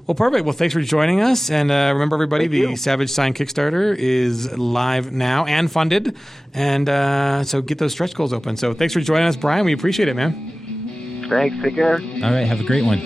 Well, perfect. Well, thanks for joining us. And uh, remember, everybody, Thank the you. Savage Sign Kickstarter is live now and funded. And uh, so get those stretch goals open. So thanks for joining us, Brian. We appreciate it, man. Thanks. Take care. All right, have a great one.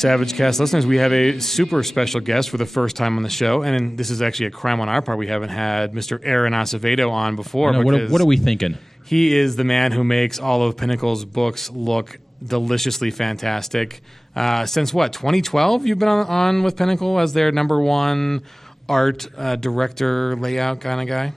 Savage Cast listeners, we have a super special guest for the first time on the show, and this is actually a crime on our part. We haven't had Mr. Aaron Acevedo on before. Know, what, are, what are we thinking? He is the man who makes all of Pinnacle's books look deliciously fantastic. Uh, since what, 2012? You've been on, on with Pinnacle as their number one art uh, director, layout kind of guy.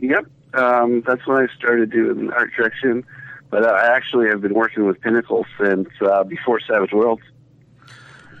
Yep, um, that's when I started doing art direction. But uh, I actually have been working with Pinnacle since uh, before Savage Worlds.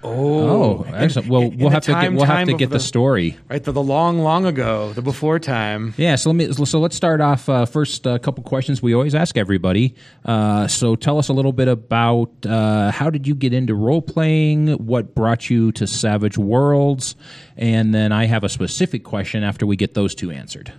Oh, oh excellent. Well, in we'll the have to get, we'll have to get the the- story. Right, the, the long, long ago, the before time. Yeah, so let me. So let's start off. Uh, first, a couple questions we always ask everybody. Uh, so tell us a little bit about uh, how did you get into role playing? What brought you to Savage Worlds? And then I have a specific question after we get those two answered.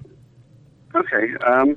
Okay. Um,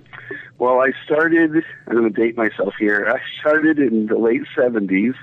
well, I started. I'm going to date myself here. I started in the late '70s.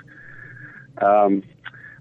Um,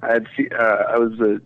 I had. Uh, I was uh,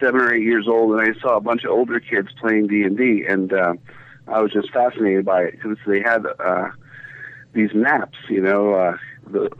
seven or eight years old, and I saw a bunch of older kids playing D and D, and uh, I was just fascinated by it because they had uh, these maps. You know, uh, the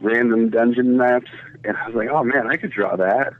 random dungeon maps, and I was like, oh man, I could draw that.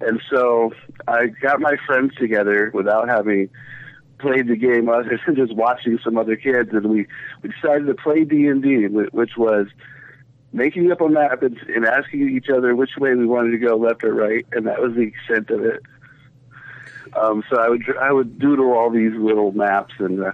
And so I got my friends together without having played the game other than just watching some other kids, and we we decided to play D and D, which was making up a map and, and asking each other which way we wanted to go, left or right, and that was the extent of it. Um, so I would I would doodle all these little maps, and uh,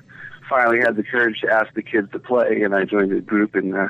finally had the courage to ask the kids to play, and I joined a group in uh,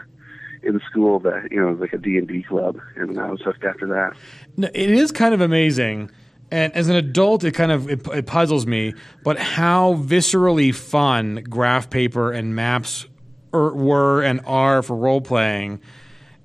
in school that you know was like a D and D club, and I was hooked after that. It is kind of amazing. And as an adult, it kind of it, it puzzles me, but how viscerally fun graph paper and maps er, were and are for role playing.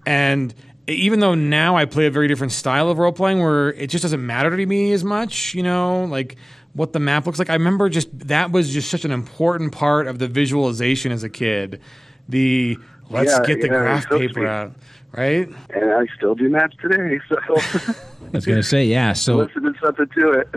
And even though now I play a very different style of role playing, where it just doesn't matter to me as much, you know, like what the map looks like. I remember just that was just such an important part of the visualization as a kid. The let's Yeah, get the yeah, graph so paper sweet. out, right? And I still do maps today, so I was going to say, yeah. So listen to something to it.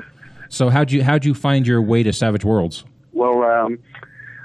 so how'd you how'd you find your way to Savage Worlds? Well, um,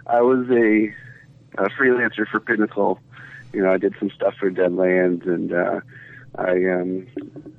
I was a, a freelancer for Pinnacle. You know, I did some stuff for Deadlands, and uh, I um,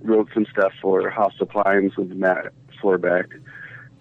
wrote some stuff for Hostile Climes with Matt Forbeck,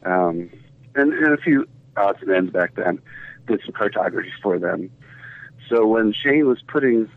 um, and, and a few odds and ends back then. Did some cartography for them. So when Shane was putting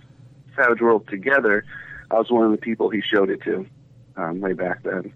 Savage World together, I was one of the people he showed it to um, way back then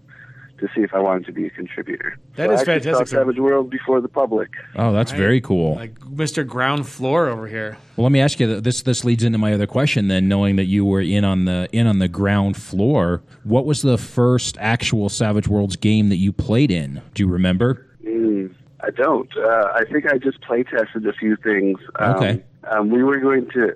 to see if I wanted to be a contributor. That so is I fantastic, Saw. Savage World before the public. Oh, that's very cool. Like Mr. Ground Floor over here. Well, let me ask you. This this leads into my other question. Then, knowing that you were in on the in on the ground floor, what was the first actual Savage Worlds game that you played in? Do you remember? Mm. I don't. Uh, I think I just play tested a few things. Um, Okay. Um, we were going to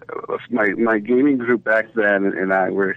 my my gaming group back then, and I were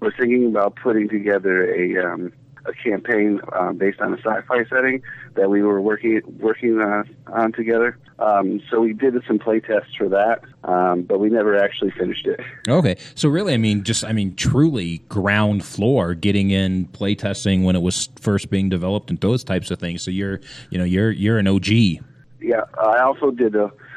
were thinking about putting together a um, a campaign um, based on a sci-fi setting that we were working working uh, on together. Um, so we did some play tests for that, um, but we never actually finished it. Okay, so really, I mean, just I mean, truly ground floor, getting in playtesting when it was first being developed and those types of things. So you're, you know, you're you're an OG. Yeah, I also did a,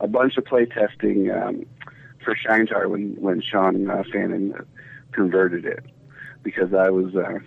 a bunch of play testing um, for Shaintar when when Sean uh, Fannon converted it because I was uh,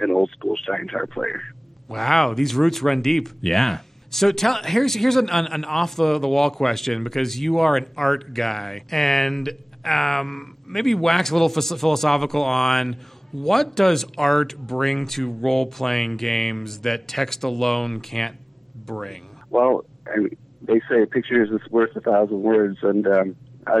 an old school Shaintar player. Wow, these roots run deep. Yeah. So tell here's here's an, an, an off the, the wall question because you are an art guy and um, maybe wax a little phys- philosophical on what does art bring to role playing games that text alone can't bring. Well, and they say a picture is worth a thousand words, and um, I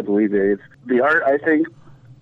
believe it. It's, the art, I think,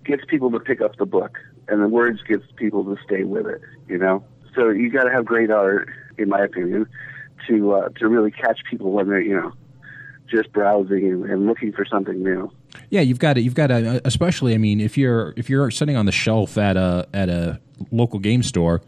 gets people to pick up the book, and the words gets people to stay with it. You know, so you got to have great art, in my opinion, to uh, to really catch people when they're you know just browsing and, and looking for something new. Yeah, you've got to, you've got to, especially. I mean, if you're if you're sitting on the shelf at a at a local game store,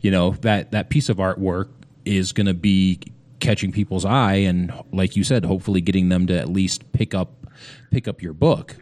you know that that piece of artwork is going to be catching people's eye, and like you said, hopefully getting them to at least pick up pick up your book.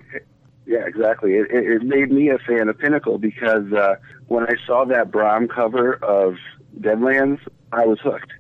Yeah, exactly. It, it, it made me a fan of Pinnacle because uh, when I saw that Brom cover of Deadlands, I was hooked.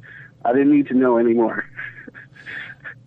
I didn't need to know anymore.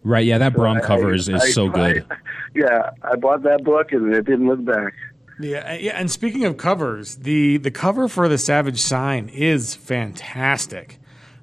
Right? Yeah, that Brom I- cover is, is I- so good. I- yeah, I bought that book and it didn't look back. Yeah, yeah. And speaking of covers, the the cover for the Savage Sign is fantastic.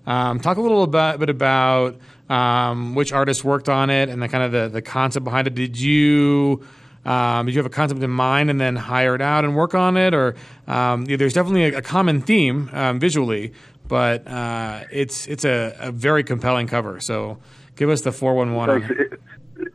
Um, talk a little about, bit about um, which artist worked on it and the kind of the, the concept behind it. Did you um, did you have a concept in mind and then hire it out and work on it, or um, yeah, there's definitely a, a common theme um, visually, but uh, it's it's a, a very compelling cover. So give us the four one one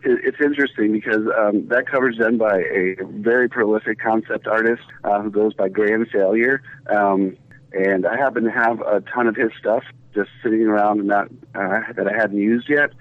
it's interesting because um, that cover's done by a very prolific concept artist uh, who goes by Grand Failure. Um, and I happen to have a ton of his stuff just sitting around and not, uh, that I hadn't used yet.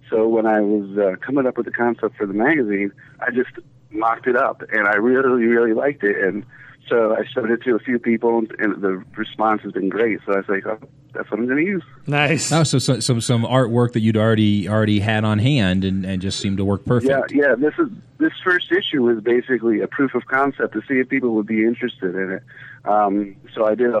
So when I was uh, coming up with the concept for the magazine, I just mocked it up and I really, really liked it. And so I showed it to a few people and, and the response has been great. So I was like, oh, that's what I'm going to use. Nice. Oh, so, so some some artwork that you'd already already had on hand and, and just seemed to work perfect. Yeah, yeah. This is this first issue was basically a proof of concept to see if people would be interested in it. Um, so I did a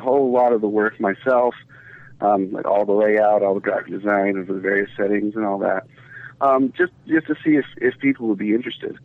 whole lot of the work myself, um, like all the layout, all the graphic design of the various settings and all that, um, just just to see if if people would be interested.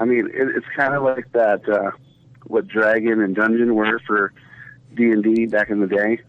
I mean, it, it's kind of like that uh, what Dragon and Dungeon were for D and D back in the day.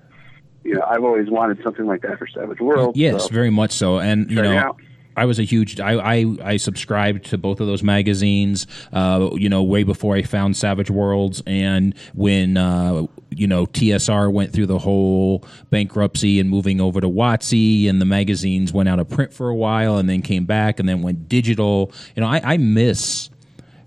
You know, I've always wanted something like that for Savage World. Yes, so- very much so. And you know, out. I was a huge. I, I I subscribed to both of those magazines. Uh, you know, way before I found Savage Worlds, and when uh, you know TSR went through the whole bankruptcy and moving over to WotC, and the magazines went out of print for a while, and then came back, and then went digital. You know, I, I miss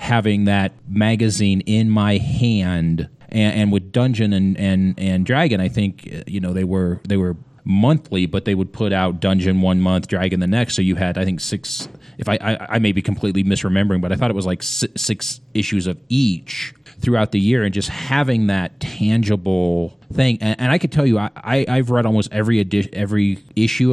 having that magazine in my hand and, and with dungeon and, and, and dragon i think you know they were they were monthly but they would put out dungeon one month dragon the next. So you had i think six if i i, I may be completely misremembering but i thought it was like six, six issues of each throughout the year and just having that tangible thing. And, and i could tell you I, I i've read almost every edi- every issue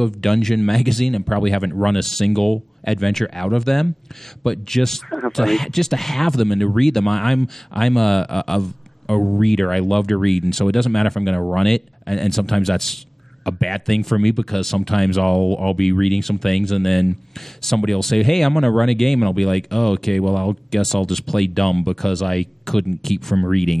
of dungeon magazine and probably haven't run a single adventure out of them but just to, just to have them and to read them I, i'm i'm a, a, a reader. I love to read, and so it doesn't matter if I'm going to run it. And, and sometimes that's a bad thing for me because sometimes I'll I'll be reading some things, and then somebody will say, "Hey, I'm going to run a game," and I'll be like, "Oh, okay. Well, I'll guess I'll just play dumb because I couldn't keep from reading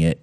it."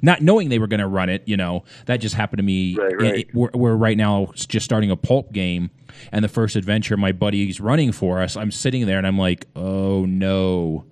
Not knowing they were going to run it, you know, that just happened to me. Right, right. It- we're, we're right now just starting a pulp game, and the first adventure my buddy's running for us. I'm sitting there and I'm like, "Oh no!"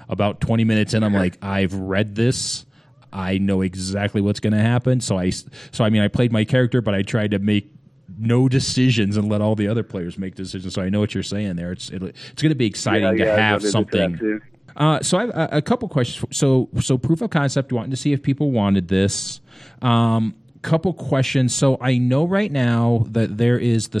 About 20 minutes in, I'm like, "I've read this." I know exactly what's going to happen. So I, so I mean, I played my character, but I tried to make no decisions and let all the other players make decisions. So I know what you're saying there. It's it, it's going to be exciting Yeah, to yeah, have something. Uh, so I have a, a couple questions. So so proof of concept. Wanting to see if people wanted this. Um, couple questions. So I know right now that there is the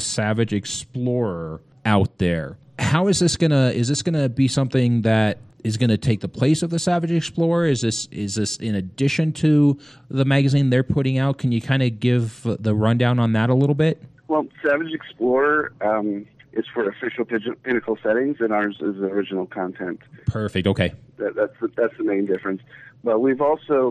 Savage Explorer out there. How is this gonna? Is this gonna be something that is going to take the place of the Savage Explorer? Is this is this in addition to the magazine they're putting out? Can you kind of give the rundown on that a little bit? Well, Savage Explorer um, is for official pinnacle settings, and ours is original content. Perfect. Okay. That, that's the, that's the main difference. But we've also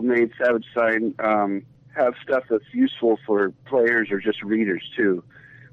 made Savage Sign um, have stuff that's useful for players or just readers too.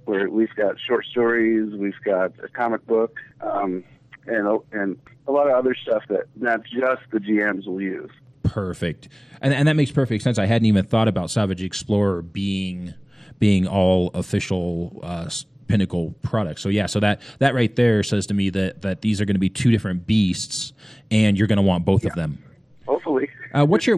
Where we've got short stories, we've got a comic book, um, and and a lot of other stuff that not just the GMs will use. Perfect, and and that makes perfect sense. I hadn't even thought about Savage Explorer being being all official uh, pinnacle products. So yeah, so that that right there says to me that that these are going to be two different beasts, and you're going to want both yeah. of them. Hopefully. Uh, what's your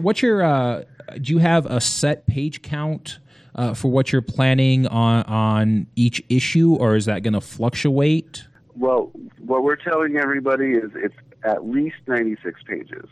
what's your uh, do you have a set page count? Uh, for what you're planning on on each issue, or is that going to fluctuate? Well, what we're telling everybody is it's at least 96 pages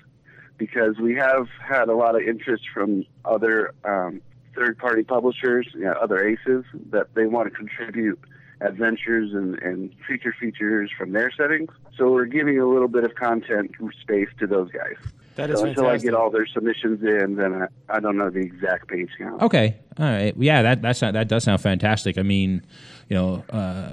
because we have had a lot of interest from other um, third party publishers, you know, other aces, that they want to contribute adventures and, and feature features from their settings. So we're giving a little bit of content space to those guys. That is so until I get all their submissions in, then I, I don't know the exact page count. Okay, all right, yeah, that that's that does sound fantastic. I mean, you know, uh,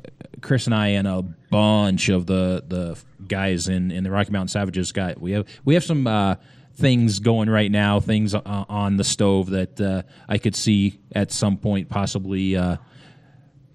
Chris and I and a bunch of the the guys in in the Rocky Mountain Savages got we have we have some. Uh, things going right now, things uh, on the stove that uh, I could see at some point possibly uh,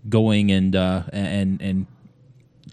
going and uh, and and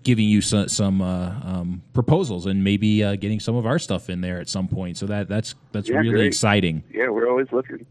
giving you some, some uh, um, proposals and maybe uh, getting some of our stuff in there at some point. So that that's that's yeah, really great. exciting. Yeah, we're always looking.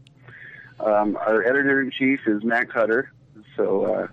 Um, our editor in chief is Matt Cutter, so uh,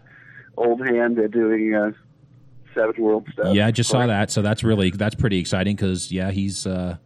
old hand at doing uh, Savage World stuff. Yeah, I just saw that. So that's really that's pretty exciting because yeah, he's uh,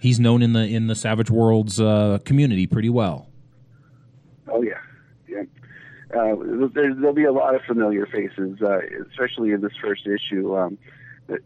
he's known in the in the Savage Worlds uh, community pretty well. Uh, there, will be a lot of familiar faces, uh, especially in this first issue. Um,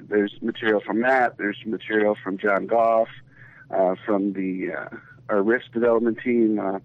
there's material from Matt. There's material from John Goff, uh, from the uh, our risk development team. Uh,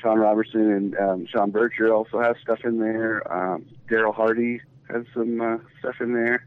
Sean Robertson and um, Sean Bircher also have stuff in there. Um, Darrell Hardy has some uh, stuff in there.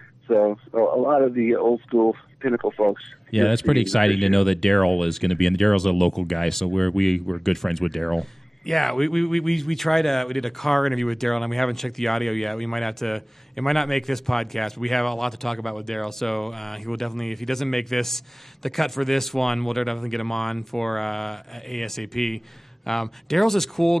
So, so a lot of the old school pinnacle folks. Yeah, that's pretty exciting to know that Darrell is going to be in. Darrell's a local guy, so we're we, we're good friends with Darrell. Yeah, we we, we, we tried a we did a car interview with Darrell and we haven't checked the audio yet. We might have to it might not make this podcast, but we have a lot to talk about with Darrell. So uh, he will definitely if he doesn't make this the cut for this one, we'll definitely get him on for uh, ASAP. Um, Darrell's this cool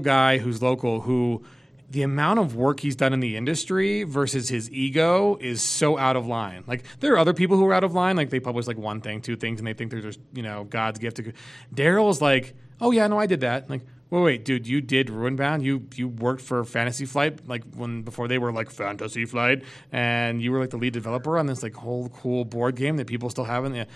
guy who's local who the amount of work he's done in the industry versus his ego is so out of line. Like there are other people who are out of line, like they publish like one thing, two things, and they think they're just you know God's gift. to Darrell's like, oh yeah, no, I did that. Like Wait, wait, dude, you did Runebound? You you worked for Fantasy Flight like when before they were like Fantasy Flight, and you were like the lead developer on this like whole cool board game that people still have in there.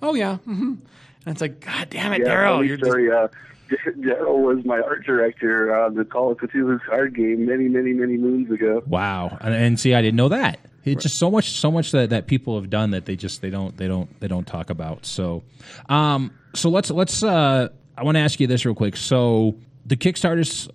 Oh yeah, mm-hmm. and it's like, God damn it, yeah, Darrell, you're story, uh, Darrell was my art director on the Call of Cthulhu card game many, many, many moons ago. Wow, and, and see, I didn't know that. It's right. just so much, so much that, that people have done that they just they don't they don't they don't talk about. So, um, so let's let's. Uh, I want to ask you this real quick. So the Kickstarter's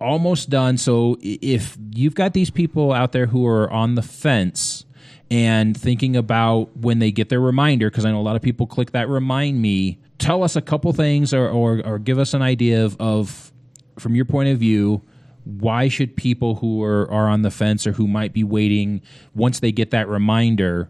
almost done. So if you've got these people out there who are on the fence and thinking about when they get their reminder, because I know a lot of people click that remind me, tell us a couple things or, or, or give us an idea of, of, from your point of view, why should people who are, are on the fence or who might be waiting once they get that reminder,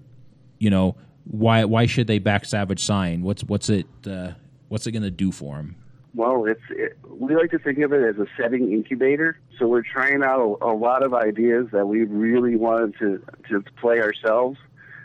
you know, why why should they back Savage Sign? What's what's it uh, what's it going to do for them? Well, it's it, we like to think of it as a setting incubator. So we're trying out a, a lot of ideas that we really wanted to to play ourselves,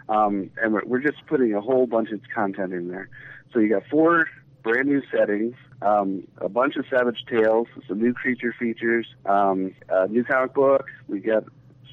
um, and we're, we're just putting a whole bunch of content in there. So you got four brand new settings, um, a bunch of Savage Tales, some new creature features, um, a new comic book. We got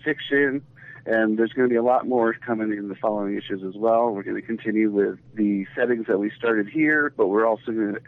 fiction, and there's going to be a lot more coming in the following issues as well. We're going to continue with the settings that we started here, but we're also going to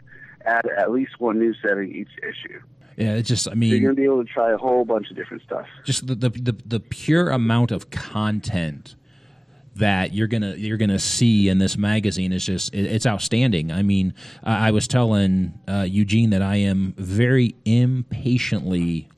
add at least one new setting each issue. Yeah, it's just I mean so you're gonna be able to try a whole bunch of different stuff. Just the the the, the pure amount of content that you're gonna you're gonna see in this magazine is just it, it's outstanding. I mean, I, I was telling uh, Eugene that I am very impatiently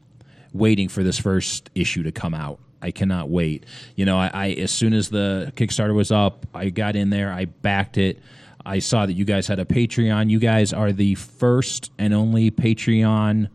waiting for this first issue to come out. I cannot wait. You know, I, I as soon as the Kickstarter was up, I got in there, I backed it. I saw that you guys had a Patreon. You guys are the first and only Patreon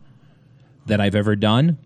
that I've ever done.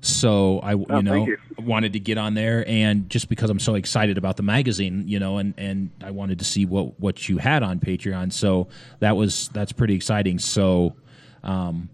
So I, you Oh, know, you. wanted to get on there, and just because I'm so excited about the magazine, you know, and and I wanted to see what what you had on Patreon. So that was that's pretty exciting. So, um,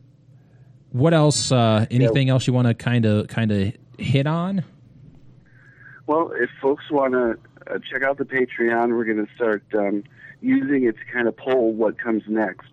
what else? Uh, anything else you want to kind of kind of hit on? Well, if folks want to uh, check out the Patreon, we're going to start um, using it to kind of poll what comes next.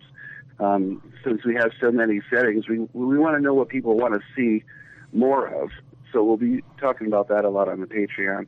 Um, since we have so many settings, we we want to know what people want to see more of. So we'll be talking about that a lot on the Patreon.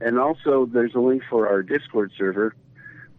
And also, there's a link for our Discord server.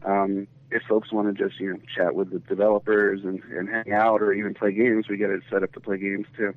Um, if folks want to just you know chat with the developers and, and hang out or even play games, we get it set up to play games too.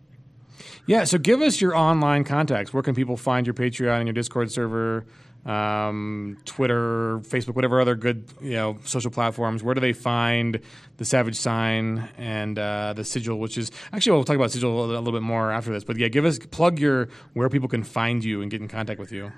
Yeah, so give us your online contacts. Where can people find your Patreon and your Discord server, um, Twitter, Facebook, whatever other good you know social platforms? Where do they find the Savage Sign and uh, the Sigil? Which is actually we'll talk about Sigil a little, bit more after this. But yeah, give us plug your where people can find you and get in contact with you.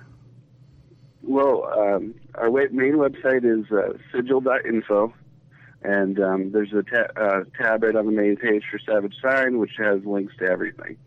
Well, um, our main website is uh, sigil.info, and um, there's a ta- uh, tab right on the main page for Savage Sign, which has links to everything.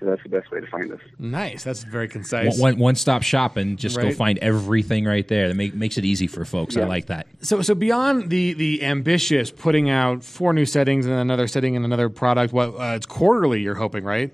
So that's the best way to find us. Nice, that's very concise. One one stop shopping. and just go find everything right there. That make, makes it easy for folks. I like that. So, so beyond the the ambitious putting out four new settings and another setting and another product, what uh, it's quarterly? You're hoping, right?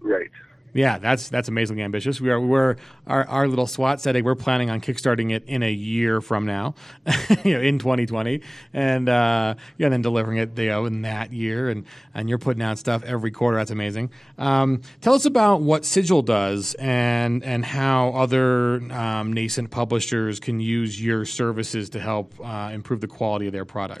Right. Yeah, that's that's amazingly ambitious. We are we're our, our little SWAT setting. We're planning on kickstarting it in a year from now, you know, in 2020, and uh, yeah, and then delivering it you know, in that year. And and you're putting out stuff every quarter. That's amazing. Um, tell us about what Sigil does and and how other um, nascent publishers can use your services to help uh, improve the quality of their products.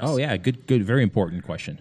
Oh yeah, good good very important question.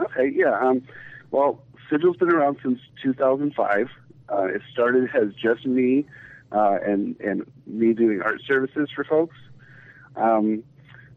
Okay, yeah. Um, well, Sigil's been around since 2005. Uh, it started as just me uh, and and me doing art services for folks. Um,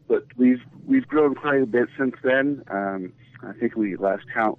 but we've we've grown quite a bit since then. Um, I think we last count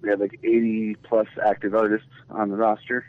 we had like 80 plus active artists on the roster,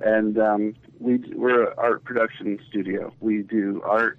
and um, we we're an art production studio. We do art,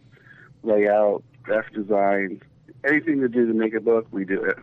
layout, graphic design, anything to do to make a book. We do it.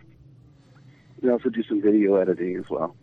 We also do some video editing as well.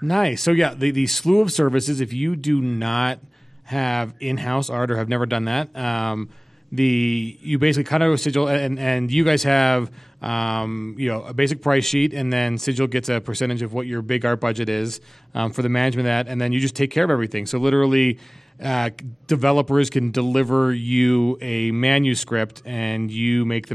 Nice. So yeah, the, the slew of services. If you do not have in-house art or have never done that, um, the you basically cut out a sigil, and and you guys have um, you know a basic price sheet, and then sigil gets a percentage of what your big art budget is um, for the management of that, and then you just take care of everything. So literally. Uh, developers can deliver you a manuscript and you make the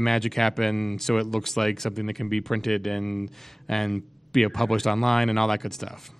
magic happen so it looks like something that can be printed and and be published online and all that good stuff.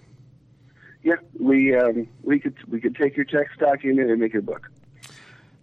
Yeah, we um, we could we could take your text document and make your book.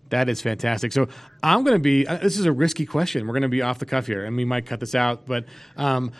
That is fantastic. So I'm going to be. Uh, this is a risky question. We're going to be off the cuff here, and we might cut this out. But um,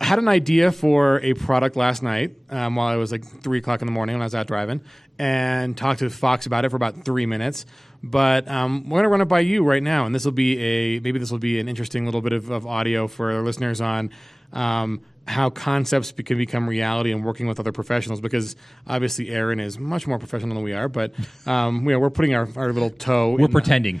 I had an idea for a product last night um, while I was like three o'clock in the morning when I was out driving, and talked to Fox about it for about three minutes. But um, we're going to run it by you right now, and this will be a maybe this will be an interesting little bit of, of audio for our listeners on. Um, how concepts can become reality and working with other professionals because obviously Aaron is much more professional than we are, but um, you know, we're putting our, our little toe. We're in the- pretending.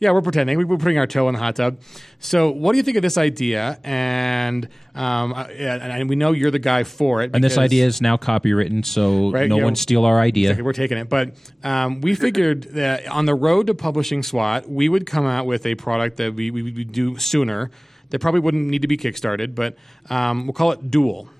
yeah, we're pretending. We- We're putting our toe in the hot tub. So, what do you think of this idea? And um, uh, and we know you're the guy for it. And this idea is now copywritten, so Right, no one steal our idea. Okay, we're taking it. But um, we figured that on the road to publishing SWAT, we would come out with a product that we, we would do sooner. That probably wouldn't need to be kickstarted, but um, we'll call it Duel.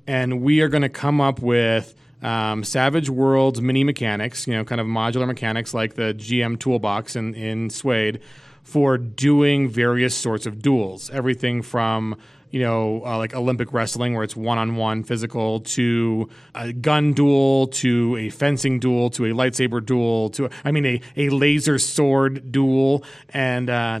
And we are going to come up with um, Savage Worlds mini mechanics, you know, kind of modular mechanics like the GM toolbox in, in SWADE for doing various sorts of duels. Everything from you know, uh, like Olympic wrestling, where it's one-on-one physical, to a gun duel, to a fencing duel, to a lightsaber duel, to I mean a, a laser sword duel, and uh,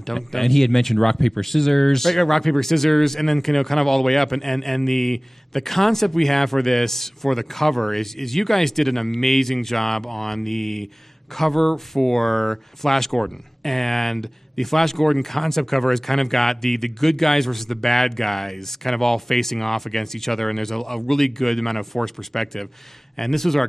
don't, don't And he had mentioned rock paper scissors. Right, rock paper scissors, and then you know, kind of all the way up. And, and and the the concept we have for this for the cover is is you guys did an amazing job on the cover for Flash Gordon, and the Flash Gordon concept cover has kind of got the the good guys versus the bad guys, kind of all facing off against each other, and there's a, a really good amount of force perspective. And this was our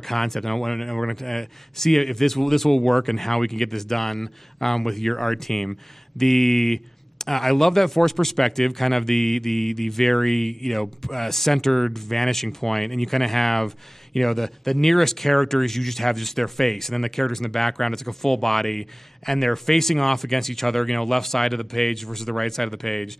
concept, and, we're going to uh, see if this will this will work and how we can get this done um, with your art team. The uh, I love that forced perspective, kind of the the the very you know uh, centered vanishing point, and you kind of have you know the the nearest characters you just have just their face, and then the characters in the background it's like a full body, and they're facing off against each other, you know, left side of the page versus the right side of the page.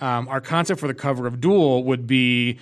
Um, our concept for the cover of Duel would be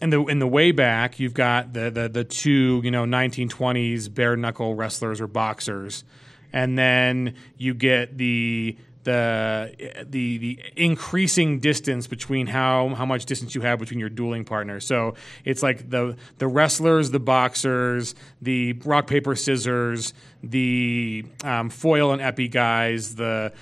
in the in the way back, you've got the the the two you know 1920s bare knuckle wrestlers or boxers, and then you get the the the the increasing distance between how how much distance you have between your dueling partners. So it's like the the wrestlers, the boxers, the rock paper scissors, the um, foil and epee guys, the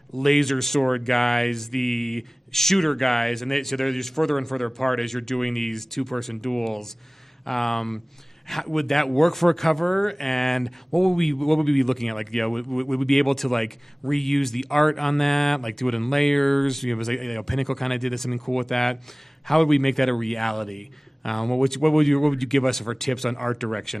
laser sword guys, the shooter guys, and they, so they're just further and further apart as you're doing these two person duels. Um, how, would that work for a cover? And what would we what would we be looking at? Like, you know, would, would we be able to like reuse the art on that? Like, do it in layers? You know, was like, you know, Pinnacle kind of did something cool with that. How would we make that a reality? Um, what, would you, what would you what would you give us for tips on art direction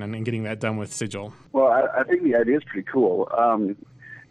and, and getting that done with Sigil? Well, I, I think the idea is pretty cool, um,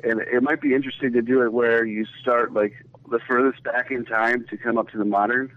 and it might be interesting to do it where you start like the furthest back in time to come up to the modern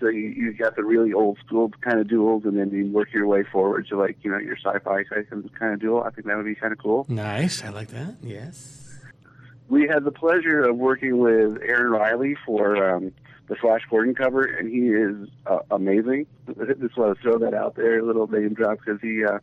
so you, you got the really old school kind of duels, and then you work your way forward to like you know your sci-fi kind of duel. I think that would be kind of cool. Nice, I like that. Yes. We had the pleasure of working with Aaron Riley for um, the Flash Gordon cover, and he is uh, amazing. Just want to throw that out there, a little name drop, because he uh,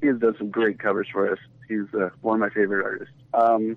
he has done some great covers for us. He's uh, one of my favorite artists. Um,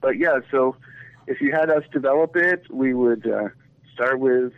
but yeah, so if you had us develop it, we would uh, start with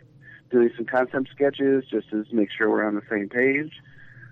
doing some concept sketches just to make sure we're on the same page.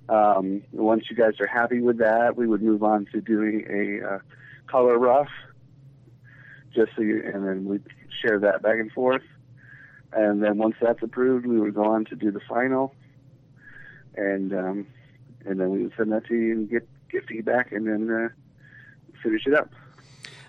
Um, once you guys are happy with that, we would move on to doing a uh, color rough, just so you, and then we'd share that back and forth. And then once that's approved, we would go on to do the final, and um, and then we would send that to you and get get feedback, and then uh, finish it up.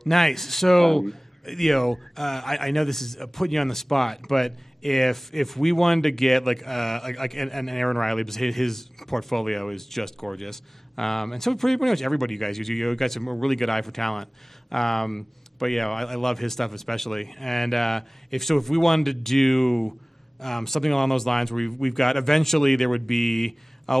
Nice. So. Um, you know, uh, I, I, know this is putting you on the spot, but if if we wanted to get like uh, like, like an, Aaron Riley, because his, his portfolio is just gorgeous, um, and so pretty, pretty much everybody you guys use, you, you have a really good eye for talent. Um, but yeah, I, I, love his stuff especially. And uh, if so, if we wanted to do um, something along those lines, where we've, we've got eventually there would be, uh,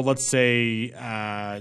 let's say, uh,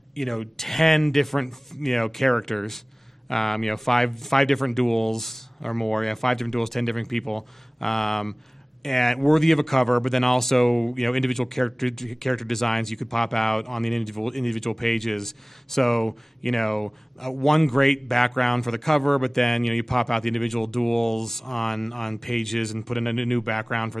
you know, ten different you know characters. Um, you know, five five different duels or more. Yeah, five different duels, ten different people. Um, and worthy of a cover, but then also you know individual character character designs you could pop out on the individual individual pages. So you know uh, one great background for the cover, but then you know you pop out the individual duels on on pages and put in a new background for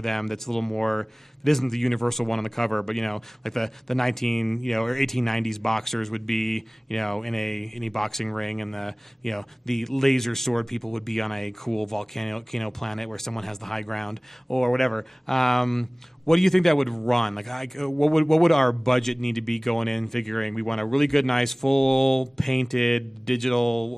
them that's a little more it isn't the universal one on the cover, but you know, like the the 19 you know or 1890s boxers would be you know in a any boxing ring, and the you know the laser sword people would be on a cool volcano, volcano planet where someone has the high ground or whatever. Um, what do you think that would run? Like, I, what would what would our budget need to be going in? Figuring we want a really good, nice, full painted digital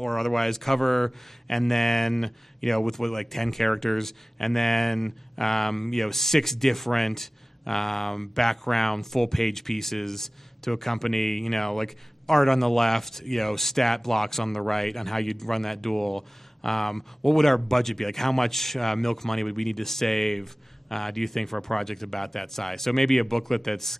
or otherwise cover, and then you know with, with like ten characters, and then um, you know six different um, background full page pieces to accompany you know like art on the left, you know stat blocks on the right on how you'd run that duel. Um, what would our budget be? Like, how much uh, milk money would we need to save? Uh, do you think for a project about that size? So maybe a booklet that's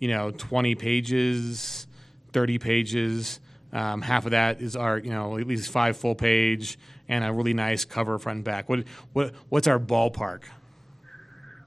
you know 20 pages, 30 pages. Um, half of that is our you know at least five full page and a really nice cover front and back. What what what's our ballpark?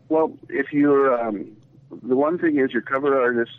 Well, if you're um, the one thing is your cover artist,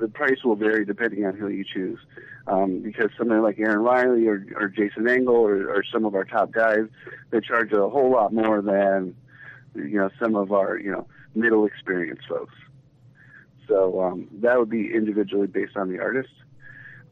the price will vary depending on who you choose. Um, because somebody like Aaron Riley or, or Jason Engle or, or some of our top guys, they charge a whole lot more than you know some of our you know middle experience folks. So um, that would be individually based on the artist.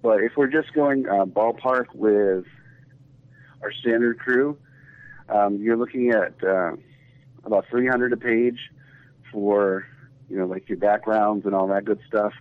But if we're just going uh, ballpark with our standard crew, um, you're looking at uh, about 300 a page for you know like your backgrounds and all that good stuff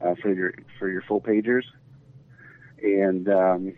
uh, for your for your full pagers, and um,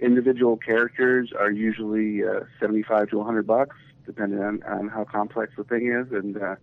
individual characters are usually uh, 75 to 100 bucks, depending on, on how complex the thing is and uh,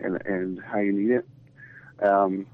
and and how you need it. Um,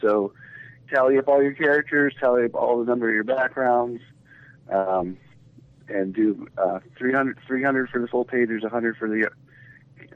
so tally up all your characters, tally up all the number of your backgrounds, um, and do uh, 300, 300 for the full pagers, 100 for the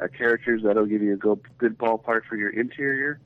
uh, characters. That'll give you a go, good ballpark for your interior.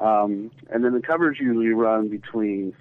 Um, and then the covers usually run between,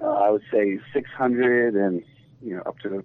uh, I would say, 600 and you know up to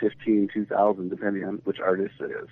15, 2,000, depending on which artist it is.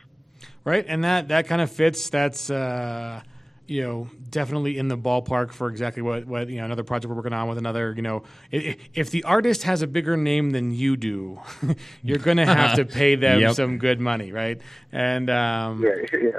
Right, and that that kind of fits. That's uh, you know definitely in the ballpark for exactly what what you know another project we're working on with another. You know, if, if the artist has a bigger name than you do, you're going to have to pay them Yep. some good money, right? And um, Yeah, yeah.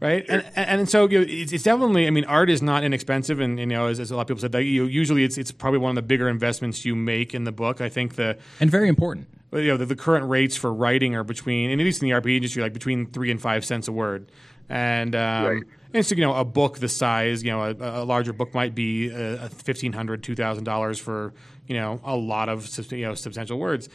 Right? And, and and so you know, it's, it's definitely. I mean, art is not inexpensive, and, and, you know, as, as a lot of people said, that you usually it's it's probably one of the bigger investments you make in the book. I think the and very important. you know the, the current rates for writing are between, and at least in the RP industry, like between three and five cents a word, and um, Right. and so you know a book the size, you know, a, a larger book might be a, a fifteen hundred, two thousand dollars for you know a lot of you know substantial words,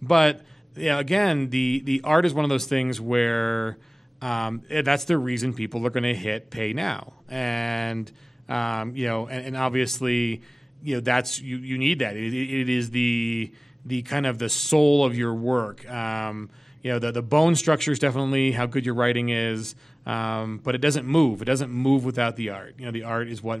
but yeah, again, the the art is one of those things where um, that's the reason people are going to hit pay now, and um, you know, and, and obviously, you know, that's you you need that. It, it, it is the the kind of the soul of your work. Um, you know, the the bone structure is definitely how good your writing is, um, but it doesn't move. It doesn't move without the art. You know, the art is what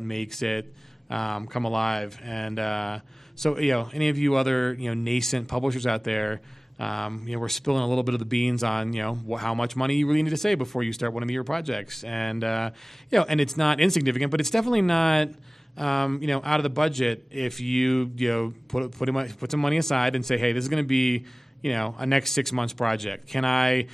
makes it um, come alive. And uh, so, you know, any of you other you know nascent publishers out there. Um, you know, we're spilling a little bit of the beans on, you know, how much money you really need to save before you start one of your projects, and uh, you know, and it's not insignificant, but it's definitely not, um, you know, out of the budget if you, you know, put put put some money aside and say, hey, this is going to be, you know, a next six months project. Can I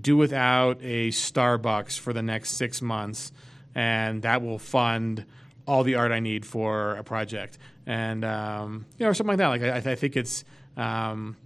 do without a Starbucks for the next six months, and that will fund all the art I need for a project, and um, you know, or something like that. Like I, I think it's. Um,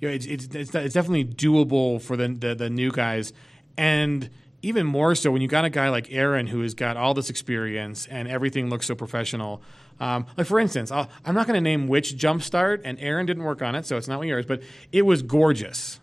you know, it's, it's, it's, it's definitely doable for the, the, the new guys. And even more so when you got a guy like Aaron who has got all this experience and everything looks so professional. Um, like, for instance, I'll, I'm not going to name which Jumpstart, and Aaron didn't work on it, so it's not one yours, but it was gorgeous.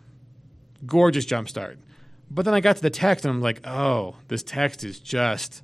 Gorgeous Jumpstart. But then I got to the text and I'm like, oh, this text is just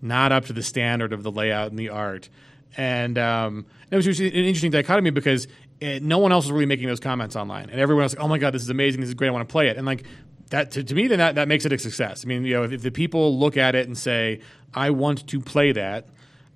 not up to the standard of the layout and the art. And um, it was an interesting dichotomy because uh no one else was really making those comments online, and everyone else like, "Oh my god, this is amazing! This is great! I want to play it." And like that to, to me, then that, that makes it a success. I mean, you know, if, if the people look at it and say, "I want to play that,"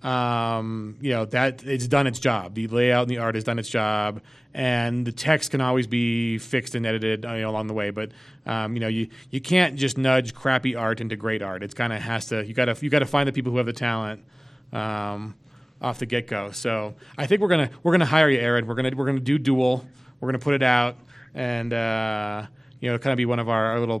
um, you know, that it's done its job. The layout and the art has done its job, and the text can always be fixed and edited you know, along the way. But um, you know, you you can't just nudge crappy art into great art. It's kind of has to. You got to you got to find the people who have the talent. Um, off the get go. So I think we're gonna we're gonna hire you, Aaron. We're gonna we're gonna do Duel. We're gonna put it out and uh, you know kind of be one of our, our little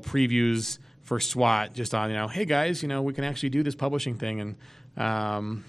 previews for SWADE, just on you know, hey guys, you know we can actually do this publishing thing and um,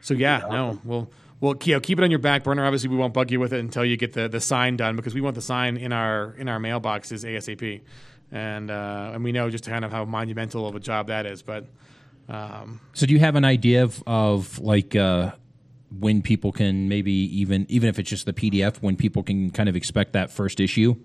so yeah, no, we'll. We'll you know, keep it on your back burner. Obviously, we won't bug you with it until you get the, the sign done because we want the sign in our in our mailboxes ASAP, and uh, and we know just kind of how monumental of a job that is. But um, So do you have an idea of, of like uh, when people can maybe even even if it's just the PDF when people can kind of expect that first issue?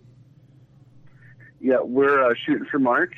Yeah, we're uh, shooting for March.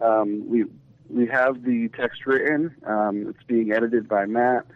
Um, we we have the text written. Um, it's being edited by Matt,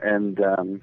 and um,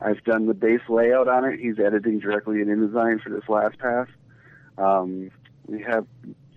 I've done the base layout on it. He's editing directly in InDesign for this last pass. Um, we have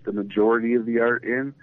the majority of the art in.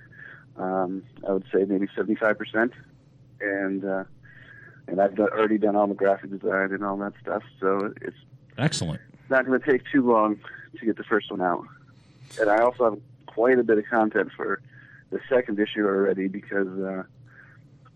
Um, I would say maybe seventy-five percent, and uh, and I've done, already done all the graphic design and all that stuff. So it's Excellent. not going to take too long to get the first one out. And I also have quite a bit of content for the second issue already because uh,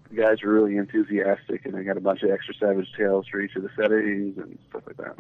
the guys were really enthusiastic, and I got a bunch of extra Savage Tales for each of the settings and stuff like that.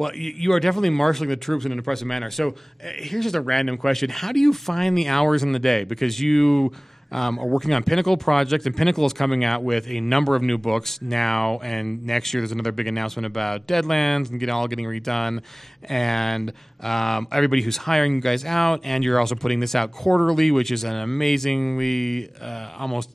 Well, you, are definitely marshaling the troops in an impressive manner. So, uh, here's just a random question: How do you find the hours in the day? Because you um, are working on Pinnacle project, and Pinnacle is coming out with a number of new books now, and next year there's another big announcement about Deadlands and get all getting redone, and um, everybody who's hiring you guys out, and you're also putting this out quarterly, which is an amazingly uh, almost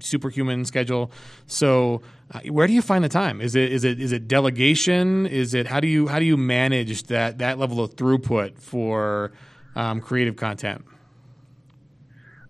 superhuman schedule. So, uh, where do you find the time? Is it is it is it delegation? Is it how do you how do you manage that that level of throughput for um, creative content?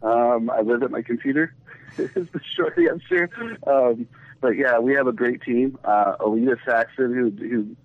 Um, I live at my computer. is the short answer. Um, but yeah, we have a great team. Uh, Saxon, who who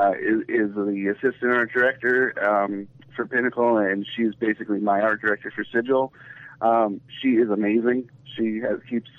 uh, is, is the assistant art director um, for Pinnacle, and she's basically my art director for Sigil. Um, she is amazing. She has keeps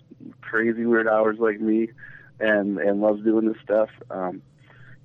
crazy weird hours like me, and and loves doing this stuff. Um,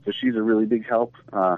so she's a really big help. Uh,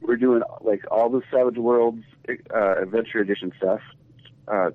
we're doing like all the Savage Worlds uh, Adventure Edition stuff, uh,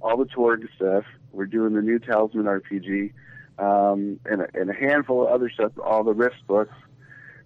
all the Torg stuff. We're doing the new Talisman RPG, um, and, a, and a handful of other stuff. All the Rift books.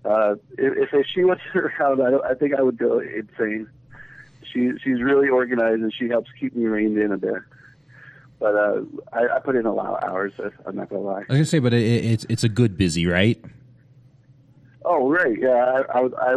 Uh, if, if she wasn't around, I, I think I would go insane. She she's really organized and she helps keep me reined in a bit. But uh, I, I put in a lot of hours. I'm not gonna lie. I was gonna say, but it, it's it's a good busy, right? Oh, right. Yeah, I I I,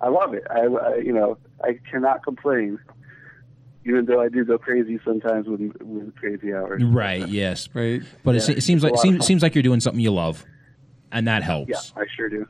I love it. I, I you know I cannot complain, even though I do go crazy sometimes with with crazy hours. Right. Yes. Right. But it, Yeah, se- it seems like it's a lot of seems, seems like you're doing something you love, and that helps. Yeah, I sure do.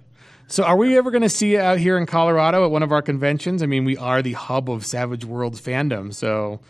So, are we ever going to see you out here in Colorado at one of our conventions? I mean, we are the hub of Savage Worlds fandom. So,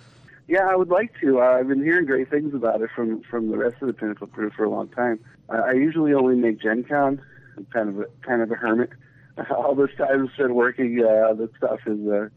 Yeah, I would like to. Uh, I've been hearing great things about it from from the rest of the Pinnacle crew for a long time. Uh, I usually only make Gen Con. I'm kind of a, kind of a hermit. All this time spent working, uh, the stuff is uh,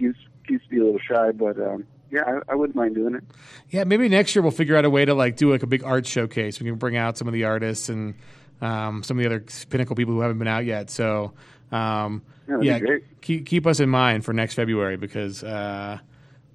keeps to be a little shy. But um, yeah, I, I wouldn't mind doing it. yeah, maybe next year we'll figure out a way to like do like a big art showcase. We can bring out some of the artists and um, some of the other Pinnacle people who haven't been out yet. So, um, Yeah, yeah, keep keep us in mind for next February because. Uh,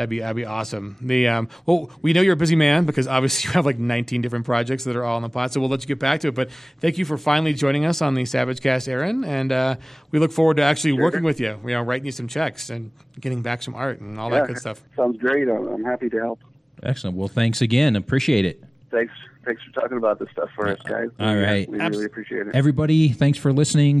That'd be that'd be awesome. The um, well, we know you're a busy man because obviously you have like 19 different projects that are all in the pot. So we'll let you get back to it. But thank you for finally joining us on the Savage Cast, Aaron, and uh, we look forward to actually working with you. You know, writing you some checks and getting back some art and all yeah, that good stuff. Sounds great. I'm, I'm happy to help. Excellent. Well, thanks again. Appreciate it. Thanks. Thanks for talking about this stuff for us, guys. All We- right. we Abs- really appreciate it. Everybody, thanks for listening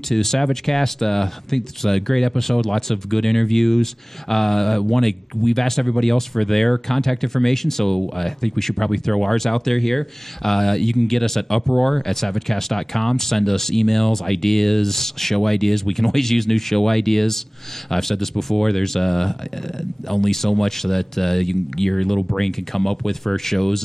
to Savage Cast. Uh, I think it's a great episode. Lots of good interviews. Uh, Want to? We've asked everybody else for their contact information, so I think we should probably throw ours out there here. Uh, you can get us at uproar at savagecast.com. Send us emails, ideas, show ideas. We can always use new show ideas. I've said this before. There's uh, uh, only so much that uh, you, your little brain can come up with for shows,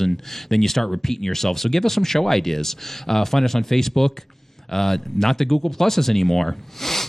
and then you start repeating yourself. So give us some show ideas. Uh, find us on Facebook. Uh, not the Google Pluses anymore.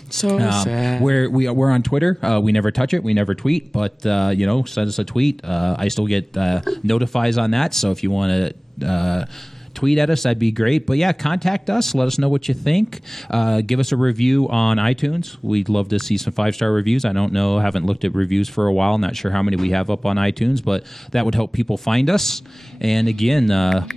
So Um, sad. we're we are, we're on Twitter. Uh, we never touch it. We never tweet. But uh, you know, send us a tweet. Uh, I still get uh, notifies on that. So if you want to. Tweet at us, that'd be great. But yeah, contact us. Let us know what you think. Uh, give us a review on iTunes. We'd love to see some five star reviews. I don't know, haven't looked at reviews for a while. Not sure how many we have up on iTunes, but that would help people find us. And again, uh,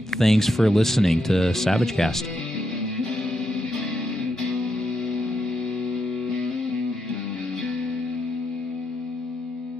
thanks for listening to Savage Cast.